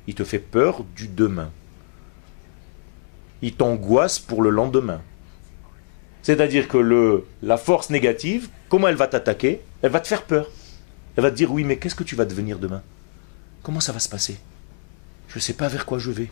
Il te fait peur du demain. Il t'angoisse pour le lendemain. C'est-à-dire que le, la force négative, comment elle va t'attaquer? Elle va te faire peur. Elle va te dire, oui, mais qu'est-ce que tu vas devenir demain? Comment ça va se passer? Je ne sais pas vers quoi je vais.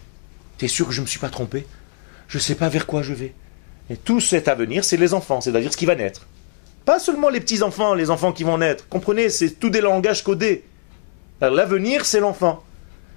Tu es sûr que je ne me suis pas trompé? Je ne sais pas vers quoi je vais. Et tout cet avenir, c'est les enfants, c'est-à-dire ce qui va naître. Pas seulement les petits-enfants, les enfants qui vont naître. Comprenez, c'est tout des langages codés. L'avenir, c'est l'enfant.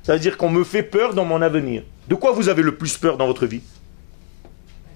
Ça veut dire qu'on me fait peur dans mon avenir. De quoi vous avez le plus peur dans votre vie?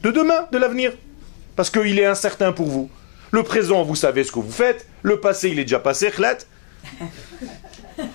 De demain, de l'avenir. Parce qu'il est incertain pour vous. Le présent, vous savez ce que vous faites. Le passé, il est déjà passé, khlat.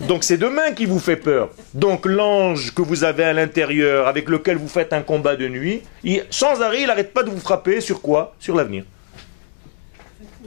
Donc c'est demain qui vous fait peur. Donc l'ange que vous avez à l'intérieur, avec lequel vous faites un combat de nuit, sans arrêt, il n'arrête pas de vous frapper sur quoi? Sur l'avenir.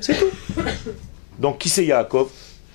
C'est tout. Donc qui c'est Yaakov?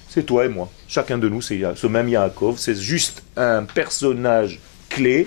C'est toi et moi. Chacun de nous, c'est ce même Yaakov. C'est juste un personnage clé,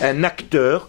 un acteur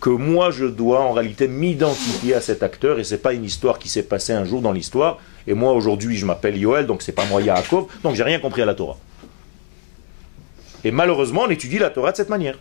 que moi je dois en réalité m'identifier à cet acteur et c'est pas une histoire qui s'est passée un jour dans l'histoire et moi aujourd'hui je m'appelle Yoel donc c'est pas moi Yaakov donc j'ai rien compris à la Torah. Et malheureusement on étudie la Torah de cette manière.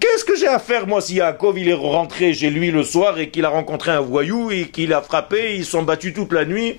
Qu'est-ce que j'ai à faire moi si Yaakov est rentré chez lui le soir et qu'il a rencontré un voyou et qu'il a frappé, ils sont battus toute la nuit?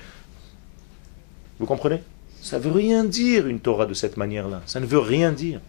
Vous comprenez? Ça veut rien dire une Torah de cette manière-là. Ça ne veut rien dire.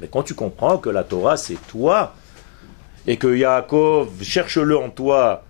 Mais quand tu comprends que la Torah c'est toi et que Yaakov cherche-le en toi,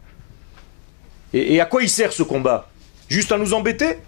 et à quoi il sert ce combat? Juste à nous embêter?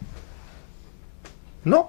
Non.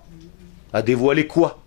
À dévoiler quoi?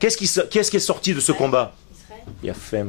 Qu'est-ce qui, est sorti de ce combat Il a fait.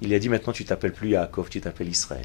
Il a dit maintenant tu t'appelles plus Yaakov, tu t'appelles Israël.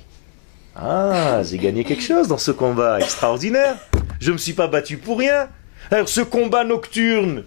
Ah, j'ai gagné quelque chose dans ce combat extraordinaire. Je ne me suis pas battu pour rien. Alors ce combat nocturne,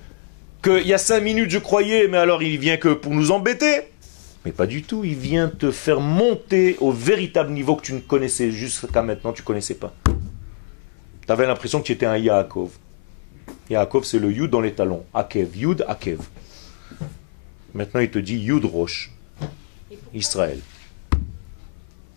qu'il y a cinq minutes je croyais, mais alors il vient que pour nous embêter. Mais pas du tout, il vient te faire monter au véritable niveau que tu ne connaissais jusqu'à maintenant, tu ne connaissais pas. Tu avais l'impression que tu étais un Yaakov. Yaakov, c'est le Yud dans les talons. Akev, Yud, Akev. Maintenant, il te dit Yud Roche, Israël.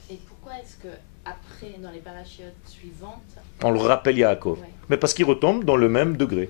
et pourquoi est-ce que après, dans les parachutes suivantes, On le rappelle Yaakov. Ouais. Mais parce qu'il retombe dans le même degré.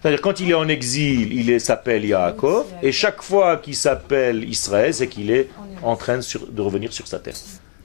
C'est-à-dire, quand il est en exil, il s'appelle Yaakov, et chaque fois qu'il s'appelle Israël, c'est qu'il est en train sur- de revenir sur sa terre.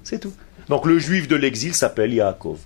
C'est tout. Donc, le juif de l'exil s'appelle Yaakov.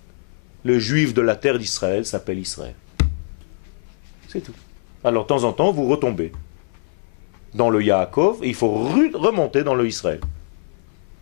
Le juif de la terre d'Israël s'appelle Israël. C'est tout. Alors, de temps en temps, vous retombez dans le Yaakov, et il faut re- remonter dans le Israël.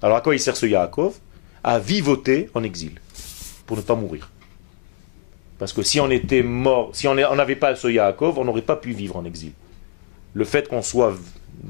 Alors, à quoi il sert ce Yaakov? À vivoter en exil, pour ne pas mourir. Parce que si on était mort, si on n'avait pas ce Yaakov, on n'aurait pas pu vivre en exil. Le fait qu'on soit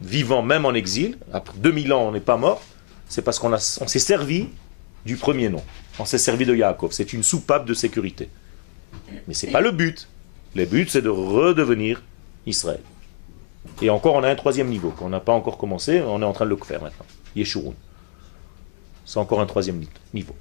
vivant même en exil, après 2000 ans on n'est pas mort, c'est parce qu'on s'est servi du premier nom. On s'est servi de Yaakov. C'est une soupape de sécurité. Mais c'est pas le but. Le but c'est de redevenir Israël. Et encore on a un troisième niveau qu'on n'a pas encore commencé, on est en train de le faire maintenant. Yeshurun. C'est encore un troisième ni- niveau.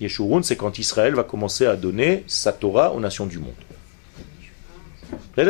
Yeshurun, c'est quand Israël va commencer à donner sa Torah aux nations du monde.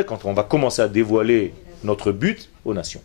Quand on va commencer à dévoiler notre but aux nations.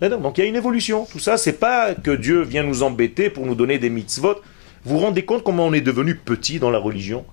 Donc il y a une évolution. Tout ça, c'est pas que Dieu vient nous embêter pour nous donner des mitzvot. Vous vous rendez compte comment on est devenu petit dans la religion?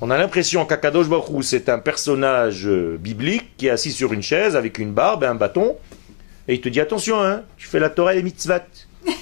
On a l'impression qu'Akadosh Baruch c'est un personnage euh, biblique qui est assis sur une chaise avec une barbe et un bâton. Et il te dit attention, hein, tu fais la Torah et les mitzvot. Et,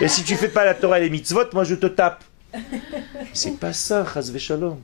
et si tu fais pas la Torah et les mitzvot, moi je te tape. C'est pas ça, Chaz Shalom.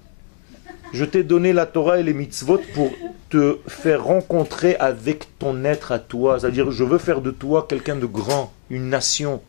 Je t'ai donné la Torah et les mitzvot pour te faire rencontrer avec ton être à toi. C'est-à-dire, je veux faire de toi quelqu'un de grand, une nation.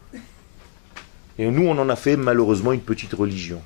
Et nous, on en a fait malheureusement une petite religion.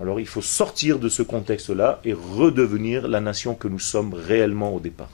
Alors il faut sortir de ce contexte-là et redevenir la nation que nous sommes réellement au départ.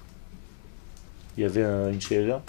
Il y avait un, une là?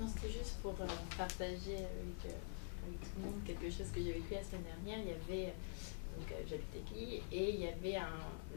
Non, c'était juste pour euh, partager avec, euh, avec tout le monde quelque chose que j'ai vécu la semaine dernière. Il y avait, donc euh, j'habite Écli, et il y avait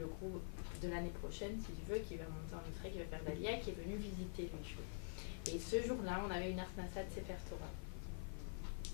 le groupe de l'année prochaine, si tu veux, qui va monter en Israël, qui va faire l'Alia, qui est venu visiter le show. Et ce jour-là, on avait une Arnassa de Sefer.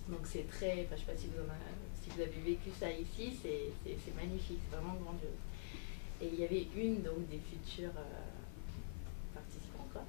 Donc c'est très, je sais pas si vous, en avez, si vous avez vécu ça ici, c'est magnifique, c'est vraiment grandiose. Et il y avait une donc des futures euh, participants quoi,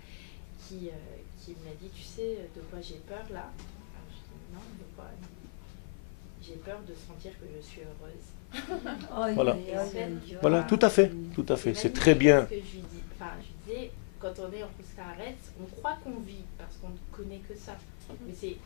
qui, euh, qui m'a dit, tu sais de quoi j'ai peur là Alors, Je dis non, de quoi J'ai peur de sentir que je suis heureuse. Voilà. En fait, Voilà, tout à fait, tout à fait. C'est très bien. que je lui dis, enfin, je lui disais, quand on est en arrête, on croit qu'on vit parce qu'on ne connaît que ça. Mais c'est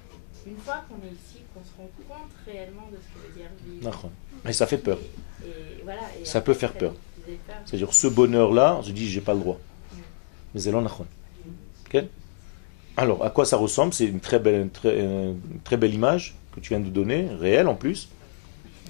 une fois qu'on est ici qu'on se rend compte réellement de ce que veut dire vivre. Et ça fait peur. Et, et voilà, et Ça peut faire peur. C'est-à-dire ce bonheur-là, on se dit j'ai pas le droit. Mais c'est l'anachon. Ok? Alors, à quoi ça ressemble? C'est une très belle, une très, une très belle image que tu viens de donner, réelle en plus.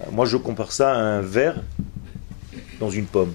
Euh, Moi, je compare ça à un verre dans une pomme.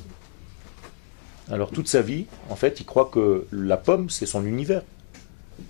Alors, toute sa vie, en fait, il croit que la pomme, c'est son univers.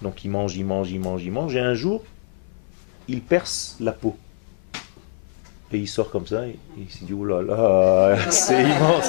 Donc il mange, il mange, il mange, il mange, et un jour, il perce la peau. Et il sort comme ça, et il s'est dit, oh là là, c'est immense.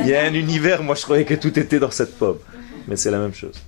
Il y a un univers, moi je croyais que tout était dans cette pomme. Mais c'est la même chose.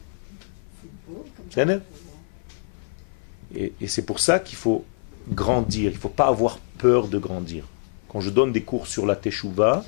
Et, et c'est pour ça qu'il faut grandir, il ne faut pas avoir peur de grandir. Quand je donne des cours sur la Teshuvah,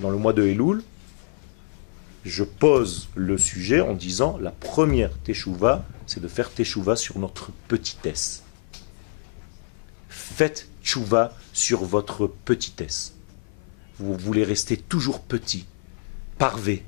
dans le mois de Elul, je pose le sujet en disant la première Teshuvah, c'est de faire Teshuvah sur notre petitesse. Faites Teshuvah sur votre petitesse. Vous voulez rester toujours petit, parvé.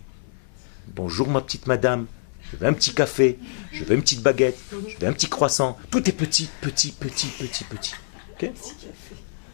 Bonjour ma petite madame, je veux un petit café, je veux une petite baguette, je veux un petit croissant. Tout est petit, petit, petit, petit, petit. Ok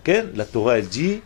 Ken, La Torah elle dit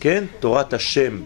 Ken Torah Hashem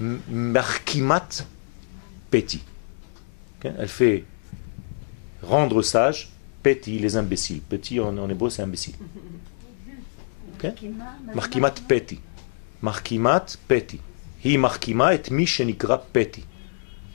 Markimat Peti. Ok Elle fait rendre sage Peti, les imbéciles. Petit en, en hébreu c'est imbécile. Ok? Markimat Peti. Markimat Peti. Hi Markima et mi shenikra Peti.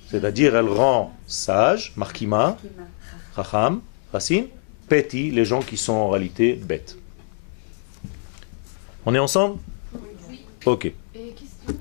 C'est-à-dire, elle rend sage, Markima, Chacham, Racine, Peti, les gens qui sont en réalité bêtes. On est ensemble? Ok. Et question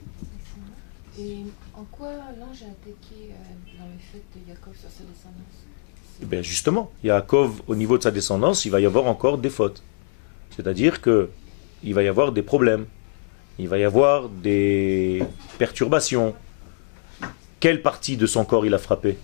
Et en quoi l'ange a attaqué euh, dans le fait de Yaakov sur sa descendance Eh bien justement, Yaakov, au niveau de sa descendance, il va y avoir encore des fautes. C'est-à-dire que il va y avoir des problèmes. Il va y avoir des perturbations. Quelle partie de son corps il a frappé?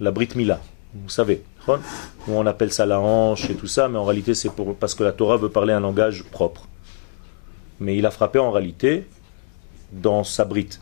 La Brit Mila. Vous savez, on appelle ça la hanche et tout ça, mais en réalité c'est parce que la Torah veut parler un langage propre. Mais il a frappé en réalité dans sa brite.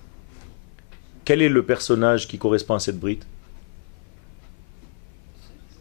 Quel est le personnage qui correspond à cette brite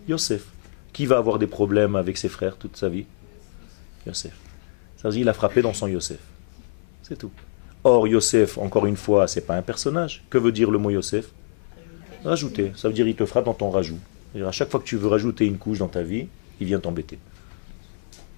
Yosef. Qui va avoir des problèmes avec ses frères toute sa vie? Yosef. Ça veut dire il a frappé dans son Yosef. C'est tout. Or, Yosef, encore une fois, c'est pas un personnage. Que veut dire le mot Yosef? Rajouter. Ça veut dire il te frappe dans ton rajout. C'est-à-dire, à chaque fois que tu veux rajouter une couche dans ta vie, il vient t'embêter.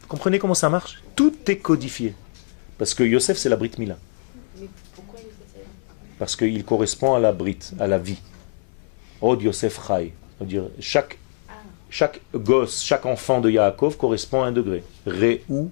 Comprenez comment ça marche? Tout est codifié. Parce que Yosef, c'est la Brit Mila. Ça Parce qu'il correspond à la Brit, à la vie. Od Yosef Chai. C'est-à-dire, chaque, chaque gosse, chaque enfant de Yaakov correspond à un degré. Re'u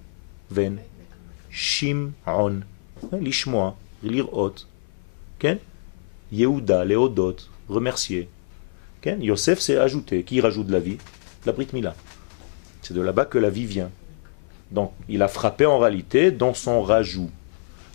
ven. Shim'on. Hein, Lishmoa. Lirot. Yehuda, Léodot. Remercier. Yosef, c'est ajouter. Qui rajoute la vie? La Brit Mila. C'est de là-bas que la vie vient. Donc, il a frappé en réalité dans son rajout.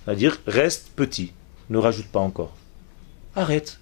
C'est-à-dire, reste petit, ne rajoute pas encore. Arrête.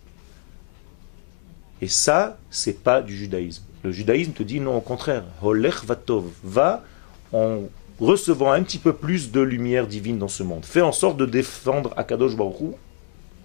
Et ça, c'est pas du judaïsme. Le judaïsme te dit non, au contraire. Holech vatov. Va en recevant un petit peu plus de lumière divine dans ce monde. Fais en sorte de défendre Akadosh Baruch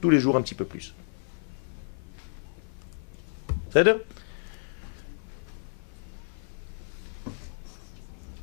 tous les jours un petit peu plus. C'est-à-dire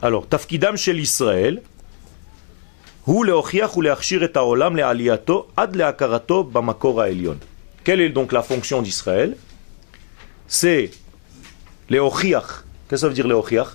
Alors, tafkidam shel Israël, hu leochiach hu leachshir et haolam le'aliyato ad le'akarato b'makor ha'elyon. Quelle est donc la fonction d'Israël? C'est Qu'est-ce que ça veut dire leochiach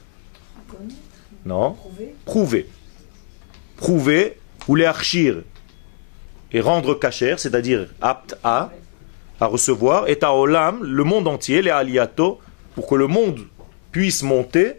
Non? Prouver. Prouver ou leachshir et rendre kacher, c'est-à-dire apte à, à recevoir, et haolam, le monde entier, les aliato, pour que le monde puisse monter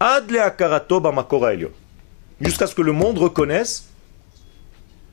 Ad b'makor ha'elyon. Jusqu'à ce que le monde reconnaisse,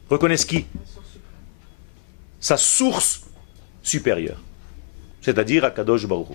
reconnaisse qui? Sa source supérieure. C'est-à-dire Akadosh Baruch.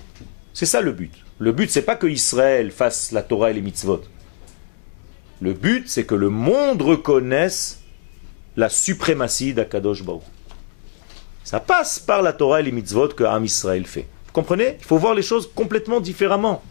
C'est ça le but. Le but, c'est pas que Israël fasse la Torah et les mitzvot. Le but, c'est que le monde reconnaisse la suprématie d'Akadosh Baruch. Ça passe par la Torah et les mitzvot que Am Israël fait. Vous comprenez? Il faut voir les choses complètement différemment.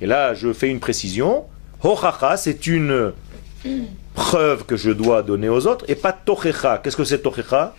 Et là, je fais une précision. Hochacha, c'est une preuve que je dois donner aux autres, et pas tochecha. Qu'est-ce que c'est tochecha?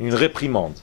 Une réprimande.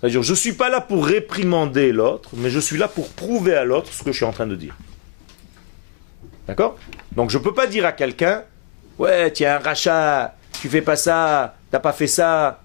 C'est-à-dire, je ne suis pas là pour réprimander l'autre, mais je suis là pour prouver à l'autre ce que je suis en train de dire. D'accord? Donc, je ne peux pas dire à quelqu'un Ouais, un rachat, tu fais pas ça, t'as pas fait ça.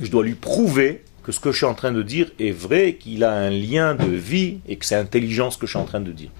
Je dois lui prouver que ce que je suis en train de dire est vrai, qu'il a un lien de vie et que c'est intelligent ce que je suis en train de dire.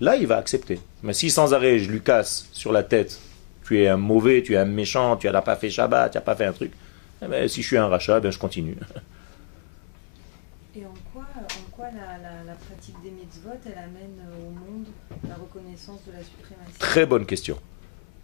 Là, il va accepter. Mais si sans arrêt je lui casse sur la tête tu es un mauvais, tu es un méchant, tu n'as pas fait Shabbat, tu n'as pas fait un truc. Eh ben, si je suis un rachat, ben, je continue. Et en quoi, en quoi la, la- la pratique des mitzvot, elle amène euh, au monde la reconnaissance de la suprématie? Très bonne question.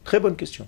Très bonne question.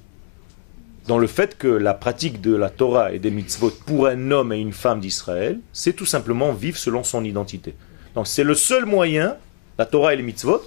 Dans le fait que la pratique de la Torah et des mitzvot pour un homme et une femme d'Israël, c'est tout simplement vivre selon son identité. Donc c'est le seul moyen, la Torah et les mitzvot,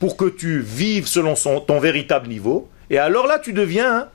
pour que tu vives selon son- ton véritable niveau. Et alors là, tu deviens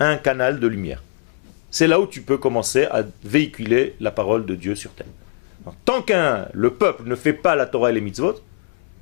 un, un canal de lumière. C'est là où tu peux commencer à véhiculer la parole de Dieu sur terre. Tant qu'un le peuple ne fait pas la Torah et les mitzvot,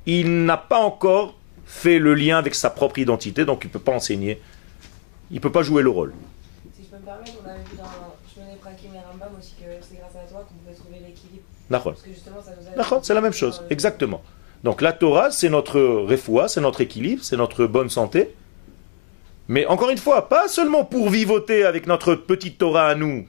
il n'a pas encore fait le lien avec sa propre identité, donc il ne peut pas enseigner, il ne peut pas jouer le rôle. Si je peux me permettre, on avait vu dans Shmoné Prakim et Rambam aussi que c'est grâce à toi qu'on pouvait trouver l'équilibre. Parce que justement, ça nous a. C'est la même chose, exactement. Donc la Torah, c'est notre refoua, c'est notre équilibre, c'est notre bonne santé. Mais encore une fois, pas seulement pour vivoter avec notre petite Torah à nous,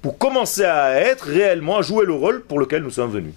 pour commencer à être réellement, à jouer le rôle pour lequel nous sommes venus.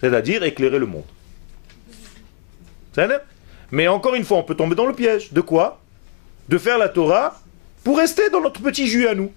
C'est-à-dire éclairer le monde. Mais encore une fois, on peut tomber dans le piège. De quoi? De faire la Torah pour rester dans notre petit jus à nous.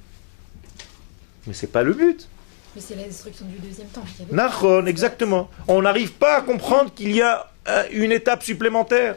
Mais c'est pas le but. Mais c'est la destruction du deuxième temps. Nachon, exactement. On n'arrive pas à comprendre qu'il y a euh, une étape supplémentaire.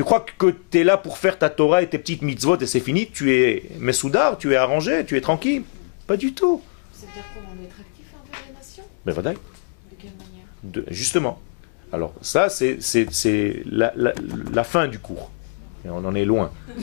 Tu crois que tu es là pour faire ta Torah et tes petites mitzvot et c'est fini Tu es Messoudar, tu es arrangé, tu es tranquille Pas du tout. C'est-à-dire qu'on envers les nations Mais voilà, De quelle manière? De- justement. Alors ça, c'est la, la- la fin du cours. Et on en est loin.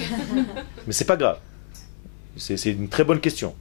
Mais c'est pas grave. C'est une très bonne question.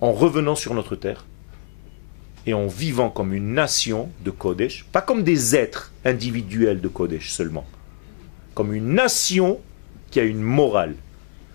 En revenant sur notre terre et en vivant comme une nation de Kodesh, pas comme des êtres individuels de Kodesh seulement, comme une nation qui a une morale.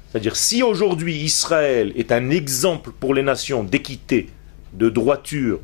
C'est-à-dire si aujourd'hui Israël est un exemple pour les nations d'équité, de droiture,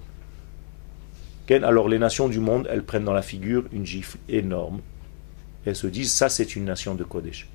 alors les nations du monde, elles prennent dans la figure une gifle énorme. Elles se disent, ça c'est une nation de Kodesh.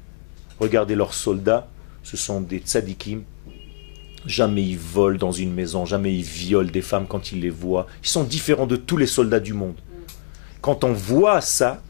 Regardez leurs soldats, ce sont des tzadikim. Jamais ils volent dans une maison, jamais ils violent des femmes quand ils les voient. Ils sont différents de tous les soldats du monde. Quand on voit ça,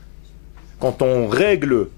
quand on règle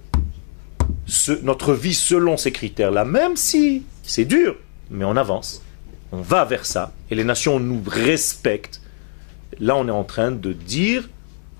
ce- notre vie selon ces critères-là, même si c'est dur, mais on avance, on va vers ça, et les nations nous respectent, là on est en train de dire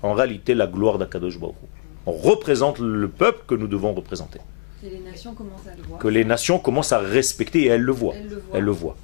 en réalité la gloire d'Akadosh Baruch. On représente le peuple que nous devons représenter. Et les nations commencent à le voir. Que les nations commencent à respecter et elles le voient. Elles le voient. Elles le voient.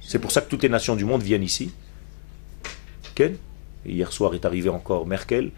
C'est pour ça que toutes les nations du monde viennent ici. Ken Hier soir est arrivé encore Merkel.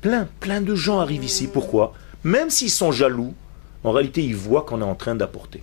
Plein, plein de gens arrivent ici. Pourquoi? Même s'ils sont jaloux, en réalité ils voient qu'on est en train d'apporter.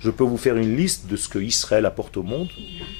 Je peux vous faire une liste de ce que Israël apporte au monde.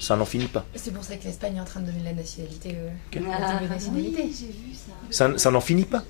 Ça n'en finit pas. C'est pour ça que l'Espagne est en train de donner la nationalité. euh, la double nationalité. Oui, j'ai vu ça. Ça, ça n'en finit pas.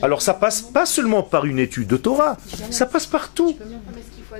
Alors ça passe pas seulement par une étude de Torah, ça passe partout. Ah,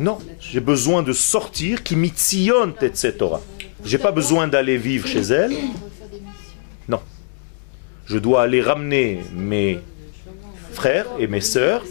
Non, j'ai besoin de sortir qui mitzion tête cette Torah. J'ai pas besoin d'aller vivre chez elle. On veut faire des missions. Je dois aller ramener mes frères et mes sœurs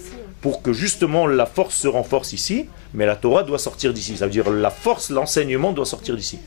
pour que justement la force se renforce ici, mais la Torah doit sortir d'ici. Ça veut dire la force, l'enseignement doit sortir d'ici.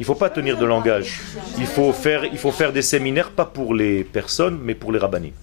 Il ne faut pas tenir de langage. Il faut faire, il faut faire des séminaires, pas pour les personnes, mais pour les rabbinis.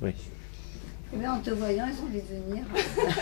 Parce bien, en te voyant, ils ont envie de venir.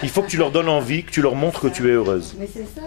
Il faut que tu leur donnes envie, que tu leur montres que tu es heureuse. Mais c'est ça.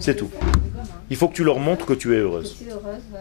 C'est tout. Il faut que tu leur montres que tu es heureuse.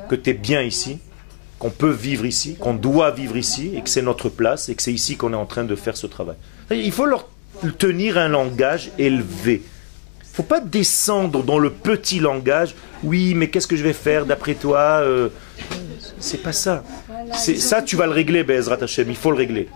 que tu es bien ici, qu'on peut vivre ici, qu'on doit vivre ici, et que c'est notre place, et que c'est ici qu'on est en train de faire ce travail. Il faut leur tenir un langage élevé. Il ne faut pas descendre dans le petit langage. Oui, mais qu'est-ce que je vais faire d'après toi euh, C'est pas ça. Ça, tu vas le régler, Bezrat Hashem. Il faut le régler.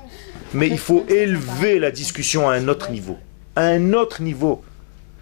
Mais il faut élever la discussion à un autre niveau. À un autre niveau.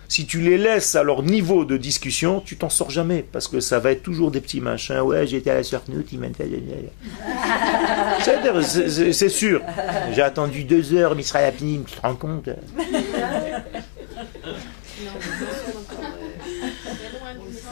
Si tu les laisses à leur niveau de discussion, tu t'en sors jamais. Parce que ça va être toujours des petits machins. Ouais, j'étais à la Surnout, il m'a fait. C'est-à-dire, c'est- sûr. J'ai attendu deux heures, Misraël Apinim, tu te rends compte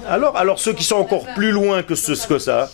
alors, alors, ceux qui sont encore plus loin que, ce, que ça,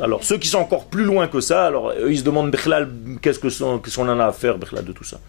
alors ceux qui sont encore plus loin que ça, alors eux, ils se demandent qu'est-ce que qu'on en a à faire de tout ça.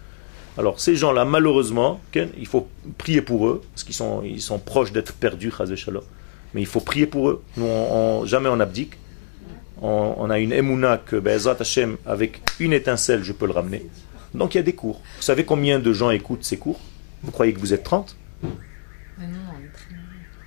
Alors ces gens-là, malheureusement, il faut prier pour eux, parce qu'ils sont, proches d'être perdus. Mais il faut prier pour eux. Nous, jamais on abdique. On, a une emuna que Hashem, avec une étincelle, je peux le ramener. Donc il y a des cours. Vous savez combien de gens écoutent ces cours? Vous croyez que vous êtes 30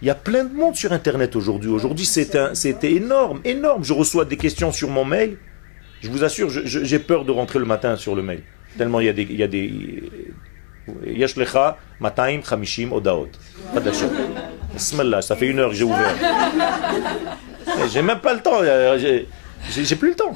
il y a plein de monde sur Internet aujourd'hui. Aujourd'hui, c'était énorme, énorme. Je reçois des questions sur mon mail. Je vous assure, j'ai peur de rentrer le matin sur le mail. Tellement il y a des... Il y a des Yashlecha, Mataim, Chamishim, Odaot. Ça fait une heure que j'ai ouvert. J'ai même pas le temps. J'ai plus le temps.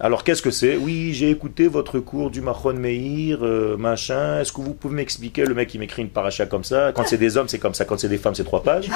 Alors qu'est-ce que c'est? Oui, j'ai écouté votre cours du Machon Meir, euh, machin. Est-ce que vous pouvez m'expliquer? Le mec qui m'écrit une paracha comme ça. Quand c'est des hommes, c'est comme ça. Quand c'est des femmes, c'est trois pages.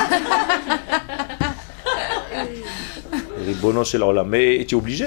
Les bonhommes chez là. Mais tu es obligé.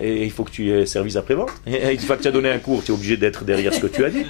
Et il faut que tu aies service après-vente. Une fois que tu as donné un cours, tu es obligé d'être derrière ce que tu as dit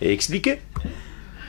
et expliquer.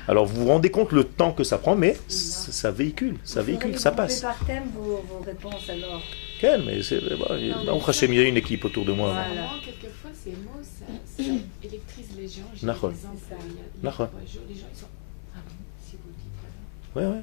Alors vous vous rendez compte le temps que ça prend, mais ça véhicule, ça véhicule, ça passe. par thème vos, vos réponses alors? Mais c'est. Bah, il y a une équipe autour de moi. Voilà. Quelquefois, ces mots, ça, ça électrise les gens. Il y a les gens, ils sont. Ah bon, si vous dites. Ouais, ouais.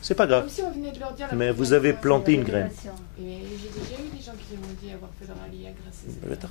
C'est pas grave. Comme si on venait de leur dire mais vous avez planté une graine. Et j'ai déjà eu des gens qui m'ont dit avoir fait leur alia grâce à ça.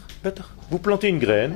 Vous plantez une graine,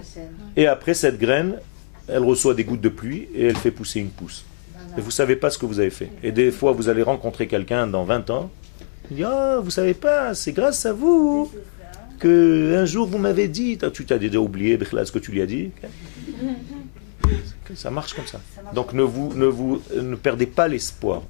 et après cette graine, elle reçoit des gouttes de pluie et elle fait pousser une pousse. Et vous savez pas ce que vous avez fait. Et des fois, vous allez rencontrer quelqu'un dans 20 ans, il dit oh, vous savez pas, c'est grâce à vous que un jour vous m'avez dit, tu t'as déjà oublié ce que tu lui as dit. Ça marche comme ça. Donc ne vous perdez pas l'espoir.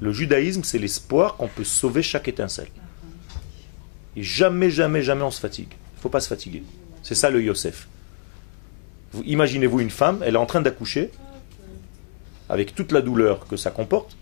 Le judaïsme, c'est l'espoir qu'on peut sauver chaque étincelle. Et jamais, jamais, jamais on se fatigue. Il faut pas se fatiguer. C'est ça le Yosef. Imaginez-vous une femme, elle est en train d'accoucher, avec toute la douleur que ça comporte,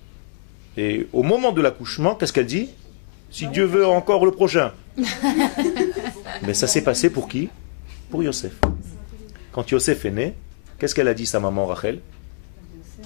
et au moment de l'accouchement, qu'est-ce qu'elle dit? Si Dieu veut encore le prochain. Mais ça s'est passé pour qui? Pour Yosef. Quand Yosef est né, qu'est-ce qu'elle a dit sa maman Rachel?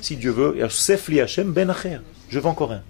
Si Dieu veut, Yosef li Hashem ben acher. Je veux encore un.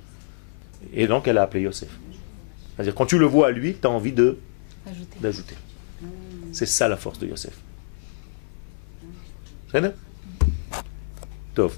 Et donc elle a appelé Yosef. C'est-à-dire quand tu le vois à lui, tu as envie de d'ajouter. C'est ça la force de Yosef. C'est Tov.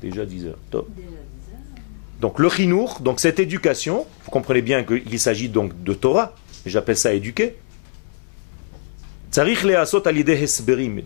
Déjà 10 heures. Donc le chinour, donc cette éducation, vous comprenez bien qu'il s'agit donc de Torah, j'appelle ça éduquer.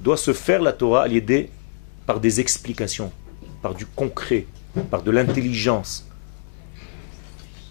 doit se faire la Torah par des explications, par du concret, par de l'intelligence.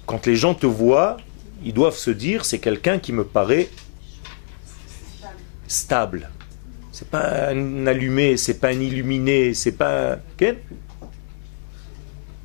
Quand les gens te voient, ils doivent se dire c'est quelqu'un qui me paraît stable. C'est pas un allumé, c'est pas un illuminé, c'est pas.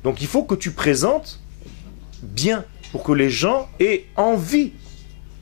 Donc il faut que tu présentes bien pour que les gens aient envie.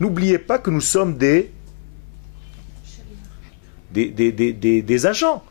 N'oubliez pas que nous sommes des des, agents.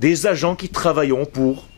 Des agents qui travailleront pour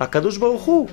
Akadosh Baruch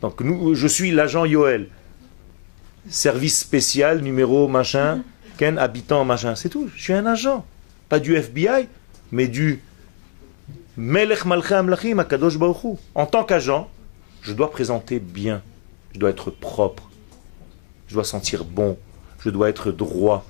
Donc nous, je suis l'agent Yoel. Service spécial, numéro machin, Ken, habitant, machin, c'est tout. Je suis un agent. Pas du FBI, mais du Melech Amlachim Akadosh Baruch En tant qu'agent, je dois présenter bien. Je dois être propre. Je dois sentir bon. Je dois être droit.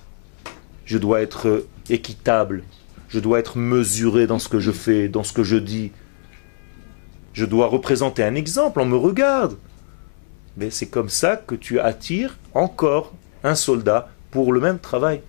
Je dois être équitable. Je dois être mesuré dans ce que je fais, dans ce que je dis. Je dois représenter un exemple. On me regarde. Mais c'est comme ça que tu attires encore un soldat pour le même travail.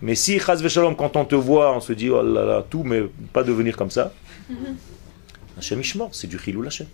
Mais si, Shalom, quand on te voit, on se dit, oh là là, tout, mais pas devenir comme ça, Hachem c'est du Chilou Hachem.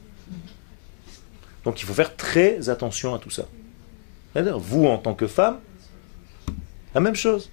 Donc il faut faire très attention à tout ça. Vous, en tant que femme, la même chose.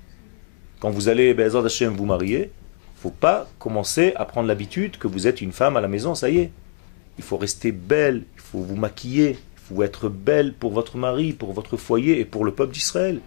Quand vous allez, Bezard Hachem, vous marier, faut pas commencer à prendre l'habitude que vous êtes une femme à la maison, ça y est. Il faut rester belle, il faut vous maquiller, il faut être belle pour votre mari, pour votre foyer et pour le peuple d'Israël.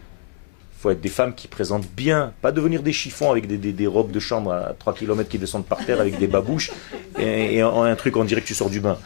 Il faut être des femmes qui présentent bien, pas devenir des chiffons avec des, robes de chambre à 3 km qui descendent par terre avec des babouches et, un, truc en que tu sors du bain.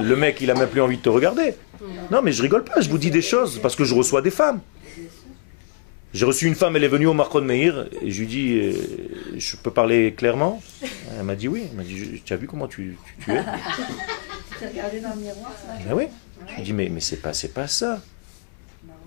Le mec, il a même plus envie de te regarder. Non, mais je rigole pas, je vous dis des choses parce que je reçois des femmes. J'ai reçu une femme, elle est venue au Marcon Meir, et je lui dis, euh, je peux parler clairement? Elle m'a dit oui. Elle m'a dit, tu as vu comment tu, tu, es? Tu regardé dans le miroir ben oui. Je lui dis, mais, mais c'est pas, pas ça.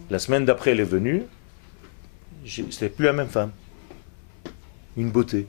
La semaine d'après, elle est venue. C'était plus la même femme. une beauté.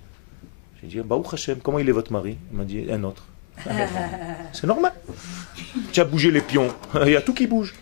J'ai dit, bah Hashem, comment il est votre mari? Il m'a dit, un autre. C'est normal. Tu as bougé les pions, il y a tout qui bouge.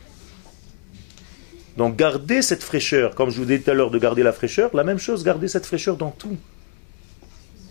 Donc gardez cette fraîcheur, comme je vous disais tout à l'heure de garder la fraîcheur, la même chose, gardez cette fraîcheur dans tout.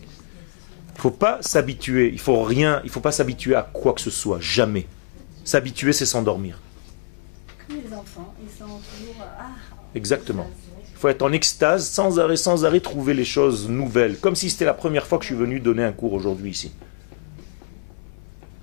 Il ne faut pas s'habituer, il faut rien, il faut pas s'habituer à quoi que ce soit, jamais. S'habituer, c'est s'endormir. Comme les enfants, ils sont toujours. Ah, Exactement. Il faut être en extase, sans arrêt, sans arrêt, trouver les choses nouvelles, comme si c'était la première fois que je suis venu donner un cours aujourd'hui ici.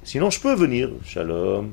Sinon, je peux venir. Shalom.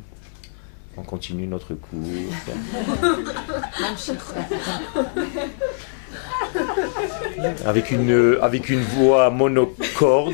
On continue notre cours. avec une, avec une voix monocorde.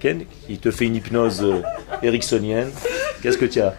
Ken, il te fait une hypnose euh, ericksonienne. Qu'est-ce que tu as?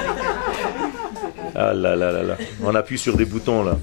Ah là là là là. On appuie sur des boutons là.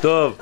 Top.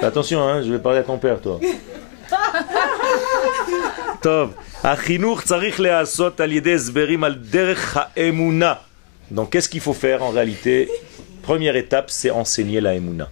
Attention, hein, je vais parler à ton père, toi. Top. Donc, qu'est-ce qu'il faut faire en réalité? Première étape, c'est enseigner la emuna.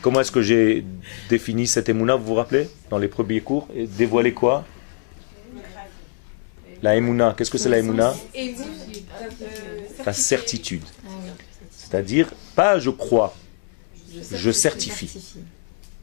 Comment est-ce que j'ai défini cette emuna, vous vous rappelez? Dans les premiers cours dévoiler quoi? La emuna. Qu'est-ce que c'est la emuna La certitude. C'est-à-dire, pas je crois, je certifie.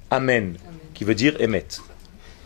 Amen, qui veut dire émettre.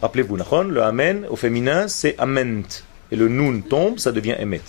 Rappelez-vous, le Amen au féminin c'est Ament. Et le Nun tombe, ça devient Emet.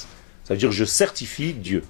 Ça veut dire je certifie Dieu.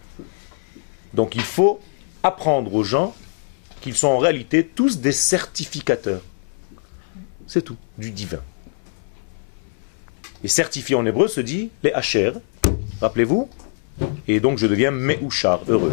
Donc il faut apprendre aux gens qu'ils sont en réalité tous des certificateurs. C'est tout, du divin. Et certifié en hébreu se dit les Hacher, rappelez-vous Et donc je deviens Meuchar, heureux.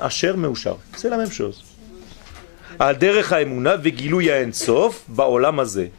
Asher Meuchar. C'est la même chose.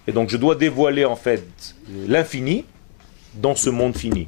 Et donc je dois dévoiler en fait l'infini dans ce monde fini.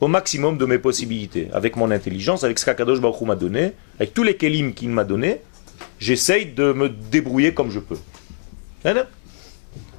Au maximum de mes possibilités. Avec mon intelligence, avec ce qu'Akadosh Baruch m'a donné, avec tous les kelim qu'il m'a donné, j'essaye de me débrouiller comme je peux.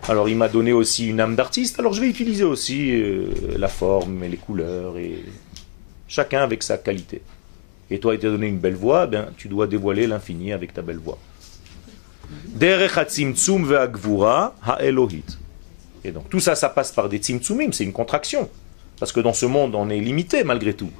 Alors il m'a donné aussi une âme d'artiste, alors je vais utiliser aussi euh, la forme et les couleurs, et chacun avec sa qualité. Et toi, il t'a donné une belle voix, ben, tu dois dévoiler l'infini avec ta belle voix. Et donc tout ça, ça passe par des tzimtzumim, c'est une contraction. Parce que dans ce monde, on est limité malgré tout.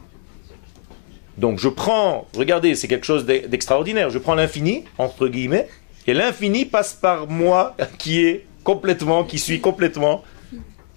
Donc je prends, regardez, c'est quelque chose d'extraordinaire, je prends l'infini, entre guillemets, et l'infini passe par moi qui est complètement, qui suis complètement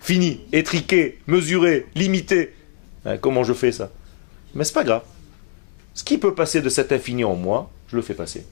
fini, étriqué, mesuré, limité. Comment je fais ça Mais c'est pas grave. Ce qui peut passer de cet infini en moi, je le fais passer.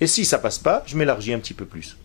Et si ça passe pas, je m'élargis un petit peu plus.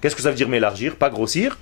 Qu'est-ce que ça veut dire m'élargir? Pas grossir?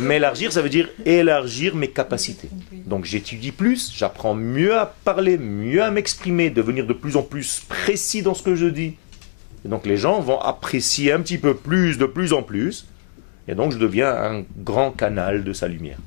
M'élargir, ça veut dire élargir mes capacités. Donc j'étudie plus, j'apprends mieux à parler, mieux à m'exprimer, devenir de plus en plus précis dans ce que je dis. Et donc les gens vont apprécier un petit peu plus, de plus en plus. Et donc je deviens un grand canal de sa lumière.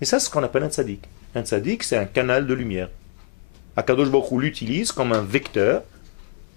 Et ça, c'est ce qu'on appelle un tzaddik. Un tzaddik, c'est un canal de lumière. Akadosh Baruch l'utilise comme un vecteur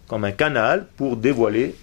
comme un canal pour dévoiler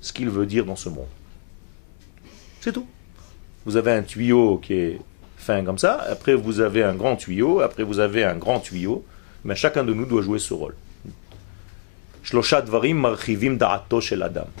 ce qu'il veut dire dans ce monde. C'est tout. Vous avez un tuyau qui est fin comme ça, après vous avez un grand tuyau, après vous avez un grand tuyau, mais chacun de nous doit jouer ce rôle.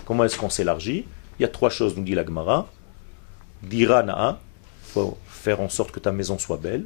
Comment est-ce qu'on s'élargit? Il y a trois choses, nous dit la Gemara. Dira il faut faire en sorte que ta maison soit belle.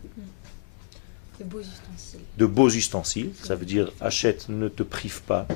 De beaux ustensiles. De beaux ustensiles, ça veut dire achète, ne te prive pas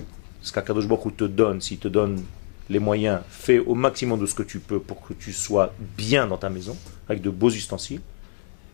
ce qu'Akadosh Baruch te donne, s'il te donne les moyens, fais au maximum de ce que tu peux pour que tu sois bien dans ta maison, avec de beaux ustensiles.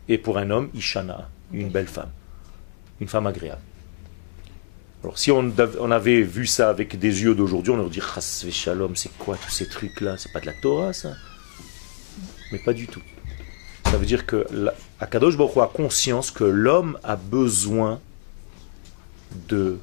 Et pour un homme, Ishana, une belle femme, une femme agréable. Alors si on, avait vu ça avec des yeux d'aujourd'hui, on aurait dit Shalom, c'est quoi tous ces trucs-là? C'est pas de la Torah ça? Mais pas du tout. Ça veut dire que Akadosh Baruch a conscience que l'homme a besoin de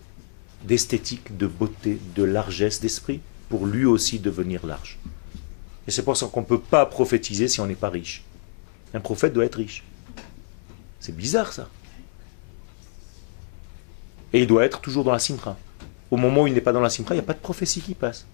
d'esthétique, de beauté, de largesse d'esprit, pour lui aussi devenir large. Et c'est pour ça qu'on ne peut pas prophétiser si on n'est pas riche. Un prophète doit être riche. C'est bizarre ça. Et il doit être toujours dans la simra. Au moment où il n'est pas dans la simra, il n'y a pas de prophétie qui passe.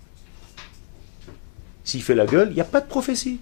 S'il fait la gueule, il n'y a pas de prophétie.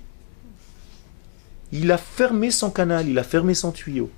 Il a fermé son canal, il a fermé son tuyau.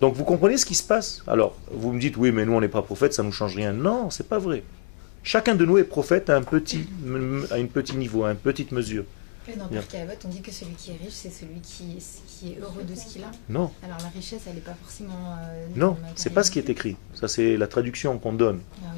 Donc vous comprenez ce qui se passe? Alors, vous me dites, oui, mais nous, on n'est pas prophète, ça ne nous change rien. Non, c'est pas vrai. Chacun de nous est prophète à un petit, à un petit niveau, à une petite mesure. Dans Pirkei on dit que celui qui est riche, c'est celui qui, qui, est heureux de ce qu'il a. Non. Alors la richesse, elle n'est pas forcément. Euh, non, c'est pas ce qui est écrit. Ça, c'est la traduction qu'on donne. Ah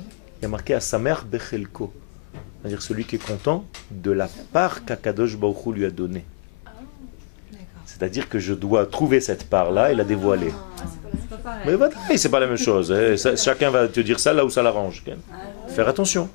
Il y a marqué à sa mère Bechelko. C'est-à-dire celui qui est content de la part qu'Akadosh Baruch lui a donnée. C'est-à-dire que je dois trouver cette part-là et la dévoiler. Ah, Mais voilà, c'est pas la même chose. Hein. chacun va te dire ça là où ça l'arrange. Faire attention.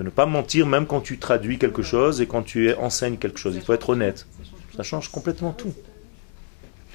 De ne pas mentir même quand tu traduis quelque chose et quand tu enseignes quelque chose. Il faut être honnête. Ça change complètement tout.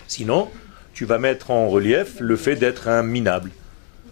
Sinon, tu vas mettre en relief le fait d'être un minable.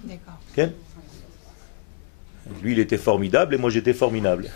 D'accord. Lui, il était formidable et moi, j'étais formidable.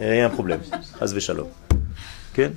Il n'y a un problème. Hazve shalom. Il arrive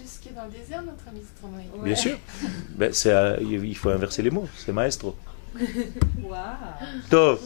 jusqu'à dans le désert, notre ami Bien sûr. Ben, il faut inverser les mots. C'est maestro. Tov.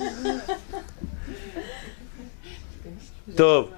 Tov.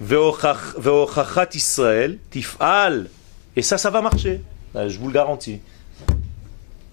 Veochachat Israël, tif'al. Et ça, ça va marcher. Je vous le garantis.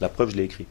La preuve, je l'ai écrit.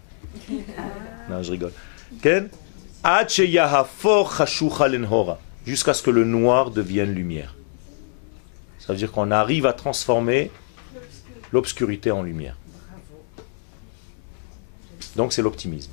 Non, je rigole. Jusqu'à ce que le noir devienne lumière. Ça veut dire qu'on arrive à transformer l'obscurité en lumière. Donc c'est l'optimisme.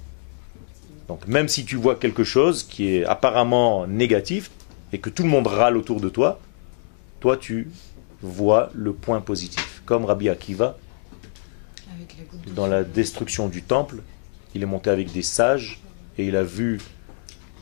Donc même si tu vois quelque chose qui est apparemment négatif et que tout le monde râle autour de toi, toi tu vois le point positif. Comme Rabbi Akiva, dans la destruction du temple, il est monté avec des sages et il a vu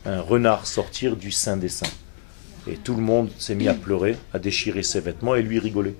un renard sortir du sein des saints. Et tout le monde s'est mis à pleurer, à déchirer ses vêtements et lui rigoler.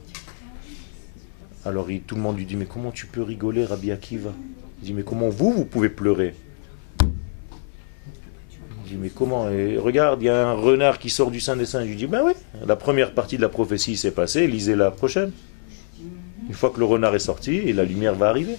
Alors tout le monde lui dit, mais comment tu peux rigoler, Rabbi Akiva? Il dit, mais comment vous, vous pouvez pleurer Il dit, mais comment et Regarde, il y a un renard qui sort du sein des saints. Je dis, ben oui, la première partie de la prophétie s'est passée, lisez la prochaine. Une fois que le renard est sorti, et la lumière va arriver.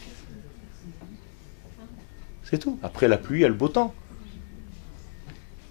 C'est tout. Après la pluie, il y a le beau temps.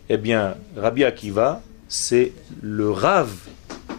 Eh bien, Rabbi Akiva, c'est le rave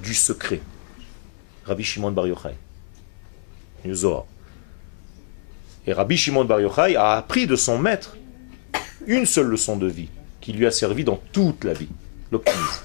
du secret. Rabbi Shimon Bar Yochai. Et Rabbi Shimon Bar Yochai a appris de son maître une seule leçon de vie qui lui a servi dans toute la vie. L'optimisme.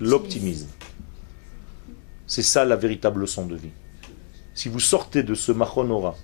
L'optimisme. C'est ça la véritable leçon de vie. Si vous sortez de ce Machonora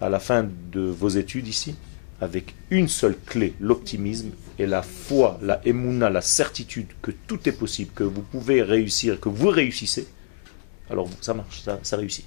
à la fin de vos études ici, avec une seule clé, l'optimisme et la foi, la émouna, la certitude que tout est possible, que vous pouvez réussir, que vous réussissez, alors ça marche, ça réussit.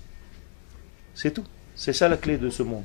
C'est tout. C'est ça la clé de ce monde.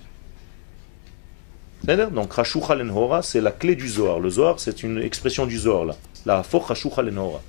Donc, Rashucha Lenhora, c'est la clé du Zohar. Le Zohar, c'est une expression du Zohar, là. La Rashucha Lenhora.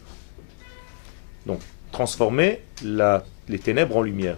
Donc, transformer la, les ténèbres en lumière.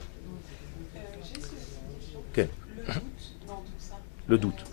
Le doute.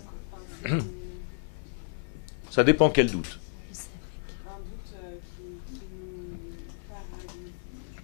Ça dépend quel doute.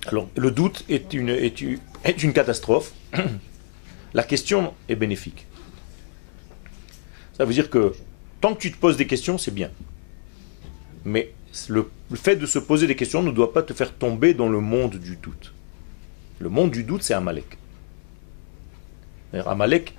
Alors, le doute est une, est une catastrophe la question est bénéfique. Ça veut dire que tant que tu te poses des questions, c'est bien. Mais le, fait de se poser des questions ne doit pas te faire tomber dans le monde du doute. Le monde du doute, c'est Amalek. Amalek,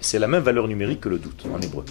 c'est la même valeur numérique que le doute en hébreu.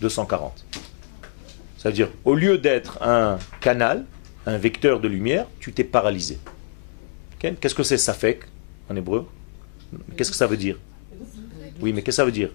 240. C'est-à-dire, au lieu d'être un canal, un vecteur de lumière, tu t'es paralysé. Qu'est-ce que c'est Safek en hébreu? Qu'est-ce que ça veut dire? Oui, mais qu'est-ce que ça veut dire?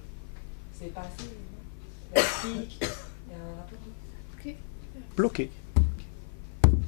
Bloqué.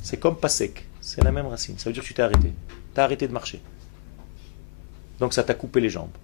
C'est comme pas sec. C'est la même racine. Ça veut dire que tu t'es arrêté. Tu as arrêté de marcher. Donc ça t'a coupé les jambes.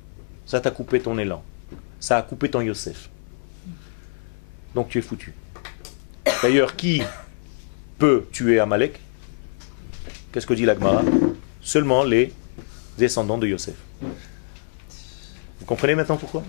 Ça t'a coupé ton élan. Ça a coupé ton Yosef. Donc tu es foutu. D'ailleurs, qui peut tuer Amalek? Qu'est-ce que dit l'Agmara? Seulement les descendants de Yosef. Vous comprenez maintenant pourquoi?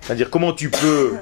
C'est-à-dire comment tu peux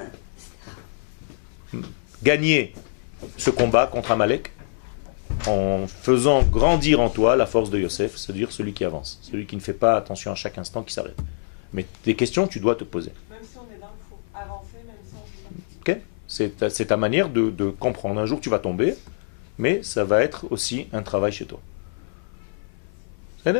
gagner ce combat contre Amalek en faisant grandir en toi la force de Yosef, c'est-à-dire celui qui avance, celui qui ne fait pas attention à chaque instant qui s'arrête. Mais des questions, tu dois te poser. Même si on est dans il faut avancer, même si on Ok? C'est ta, manière de, de, comprendre. Un jour, tu vas tomber, mais ça va être aussi un travail chez toi. C'est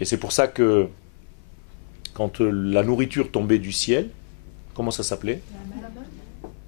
Et c'est pour ça que quand euh, la nourriture tombait du ciel, comment ça s'appelait?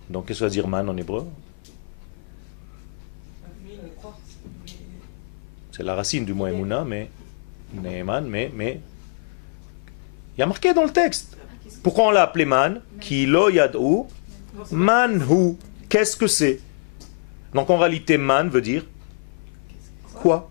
Donc qu'est-ce que ça veut dire man en hébreu? C'est la racine du mot Emouna, mais mais mais il y a marqué dans le texte. Pourquoi on l'a appelé man? Ki lo yad'u manhu. Qu'est-ce que c'est? Donc en réalité, man veut dire quoi?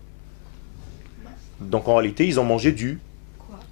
Donc en réalité, ils ont mangé du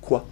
quoi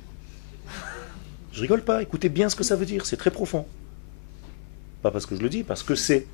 Je rigole pas, écoutez bien ce que ça veut dire, c'est très profond. Pas parce que je le dis, parce que c'est.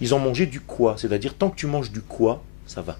Ils ont mangé du quoi, c'est-à-dire tant que tu manges du quoi, ça va.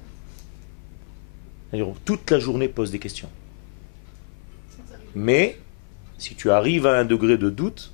C'est-à-dire, Toute la journée pose des questions. Mais si tu arrives à un degré de doute,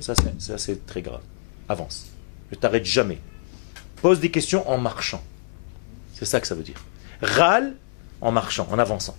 ça, c'est très grave. Avance. Ne t'arrête jamais. Pose des questions en marchant. C'est ça que ça veut dire. Râle en marchant, en avançant.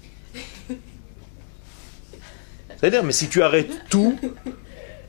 C'est-à-dire, mais si tu arrêtes tout,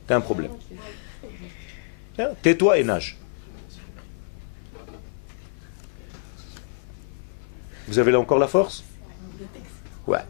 t'as un problème. Tais-toi et nage. Vous avez là encore la force? Ouais.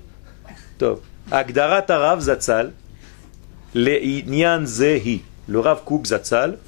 Top. Agdarat Arav Zatzal, Zehi, le Rav Kook Zatzal,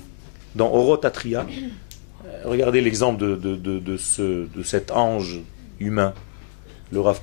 dans Orot Atria. Euh, Regardez l'exemple de, de, de ce, de cet ange humain, le Rav.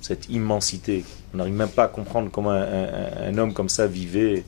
Cette immensité. On n'arrive même pas à comprendre comment un, homme comme ça vivait.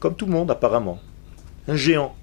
Comme tout le monde, apparemment. Un géant.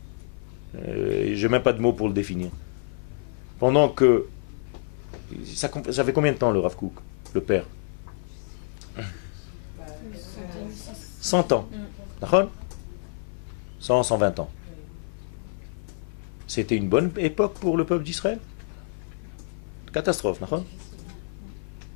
Euh, J'ai même pas de mots pour le définir. Pendant que. Ça, fait combien de temps le Rav le père? 100 ans. D'accord? 100, 120 ans. C'était une bonne époque pour le peuple d'Israël? Catastrophe, d'accord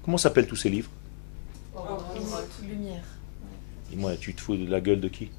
Comment s'appellent tous ces livres? Lumière. Dis-moi, tu te fous de la gueule de qui?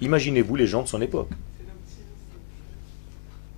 Imaginez-vous les gens de son époque.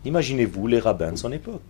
Imaginez-vous les rabbins de son époque.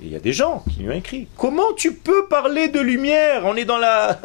Et il y a des gens qui lui ont écrit. Comment tu peux parler de lumière? On est dans la...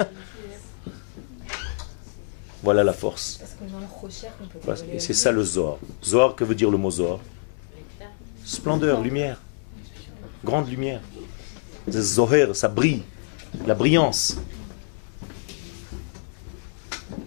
voilà la force. Parce que dans le rocher, on peut Parce- Et c'est ça le Zohar. Zohar, que veut dire le mot Zohar Splendeur, lumière. Grande lumière. Zohar, ça brille. La brillance.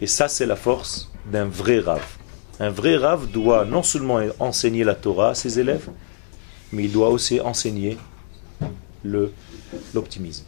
Et ça, c'est la force d'un vrai Rav. Un vrai Rav doit non seulement enseigner la Torah à ses élèves, mais il doit aussi enseigner le l'optimisme,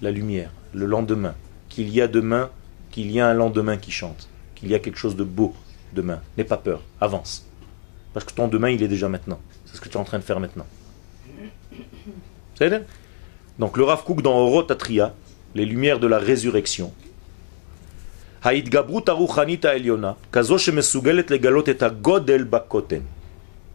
la lumière, le lendemain. Qu'il y a demain, qu'il y a un lendemain qui chante, qu'il y a quelque chose de beau demain. N'aie pas peur, avance. Parce que ton demain, il est déjà maintenant. C'est ce que tu es en train de faire maintenant. Donc le Rav Kook dans Orotatria, les lumières de la résurrection.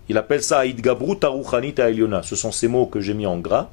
Il appelle ça Ce sont ces mots que j'ai mis en gras.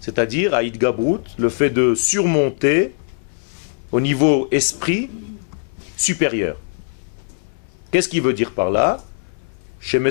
C'est-à-dire, Haïd Gabrut, le fait de surmonter au niveau esprit supérieur. Qu'est-ce qu'il veut dire par là? Celle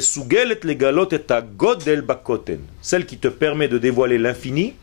qui te permet de dévoiler l'infini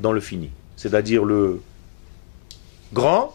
dans le fini, c'est-à-dire le grand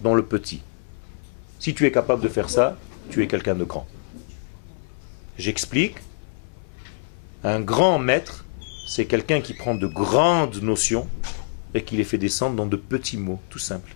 dans le petit. Si tu es capable de faire ça, tu es quelqu'un de grand. J'explique. Un grand maître, c'est quelqu'un qui prend de grandes notions et qui les fait descendre dans de petits mots, tout simple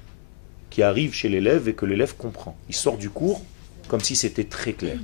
qui arrivent chez l'élève et que l'élève comprend. Il sort du cours comme si c'était très clair.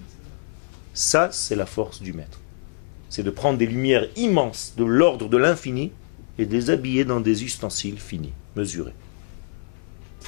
Ça, c'est la force du maître. C'est de prendre des lumières immenses de l'ordre de l'infini et de les habiller dans des ustensiles finis, mesurés.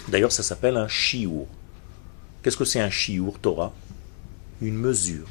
D'ailleurs, ça s'appelle un chiour. Qu'est-ce que c'est un chiour Torah? Une mesure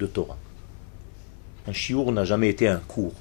de Torah. Un chiour n'a jamais été un cours.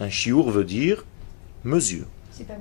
Un chiour veut dire mesure. C'est pas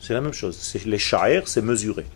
C'est la même chose. Les sha'ir, c'est mesurer.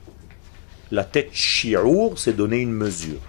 La tête chiour, c'est donner une mesure.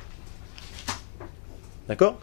D'accord?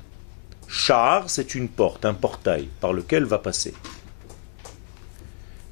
Sha'ar, c'est une porte, un portail par lequel va passer.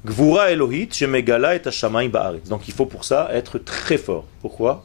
Gvura Elohit, Shemegala et Hashamayim Ba'aretz. Donc il faut pour ça être très fort. Pourquoi?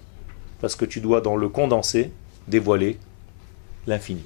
Parce que tu dois dans le condensé dévoiler l'infini.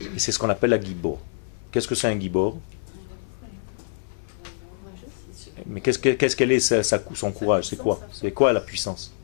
Et c'est ce qu'on appelle la Gibor. Qu'est-ce que c'est un Gibor? Mais qu'est-ce que- qu'est-ce qu'elle est, son courage? C'est quoi? C'est quoi la puissance?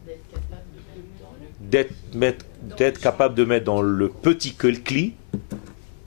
D'être capable de mettre dans le petit cli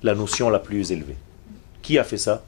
la notion la plus élevée. Qui a fait ça?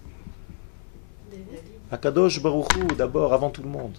Akadosh Baruchou, d'abord, avant tout le monde.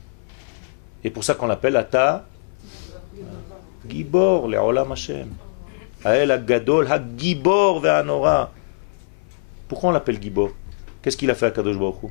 Et pour ça qu'on l'appelle Ata Gibor, le Olam Hashem. Ael Agadol, Ha-Gibor Ve'anora. Pourquoi on l'appelle Gibor? Qu'est-ce qu'il a fait à Kadosh Baruchou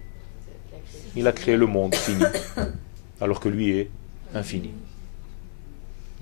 Il a créé le monde fini, alors que lui est infini.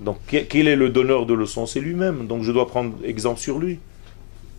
Donc, quel est le donneur de leçons C'est lui-même. Donc, je dois prendre exemple sur lui.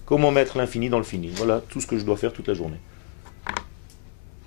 Comment mettre l'infini dans le fini? Voilà tout ce que je dois faire toute la journée.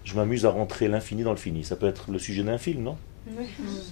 Je m'amuse à rentrer l'infini dans le fini. Ça peut être le sujet d'un film, non?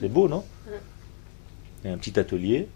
C'est beau, non? Il y a un petit atelier.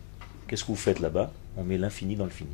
Qu'est-ce que vous faites là-bas? On met l'infini dans le fini.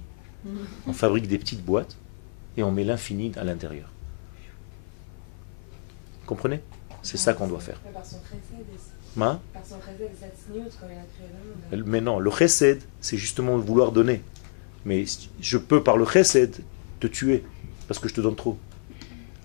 On fabrique des petites boîtes et on met l'infini à l'intérieur. Comprenez? C'est ça qu'on doit faire. Mais non, le chesed, c'est justement vouloir donner. Mais je peux par le chesed te tuer, parce que je te donne trop.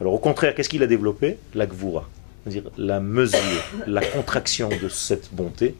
Alors au contraire, qu'est-ce qu'il a développé? La gvura, c'est-à-dire la mesure, la contraction de cette bonté,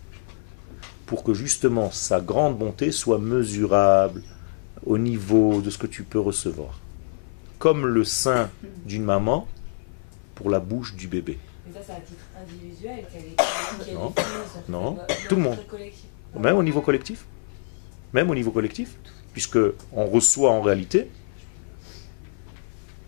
pour que justement sa grande bonté soit mesurable au niveau de ce que tu peux recevoir. Comme le sein d'une maman pour la bouche du bébé. Mais ça, c'est un titre individuel Non, non, tout le monde. Même au niveau collectif. Même au niveau collectif, puisque on reçoit en réalité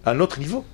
à notre niveau,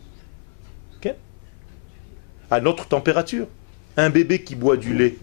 à notre température. Un bébé qui boit du lait,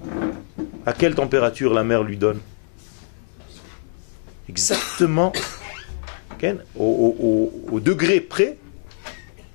à quelle température la mère lui donne? Exactement au, degré près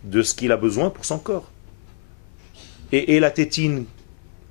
de ce qu'il a besoin pour son corps. Et, la tétine,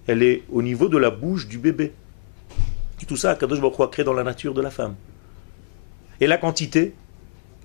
elle est au niveau de la bouche du bébé. Tout ça, Kadosh Baruch a créé dans la nature de la femme. Et la quantité,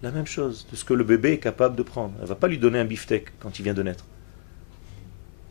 la même chose, de ce que le bébé est capable de prendre. Elle ne va pas lui donner un beefsteak quand il vient de naître.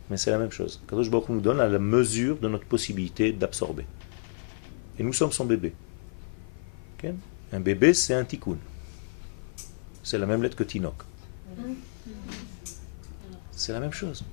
Mais c'est la même chose. Kadosh Baruch nous donne à la mesure de notre possibilité d'absorber. Et nous sommes son bébé. Un bébé, c'est un tikkun. C'est la même lettre que Tinok. C'est la même chose.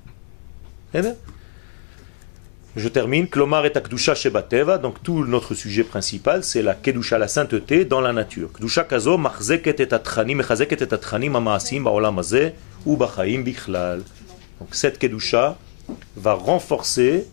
Je termine. Klomar et Shebateva. Donc tout notre sujet principal, c'est la Kedusha, la sainteté dans la nature. Kedusha kazo machzeket et mechazeket et ba'olam b'chaim bichlal. Donc cette Kedusha va renforcer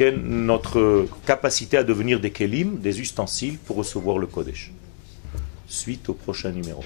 notre capacité à devenir des kelim, des ustensiles pour recevoir le Kodesh. Suite au prochain numéro.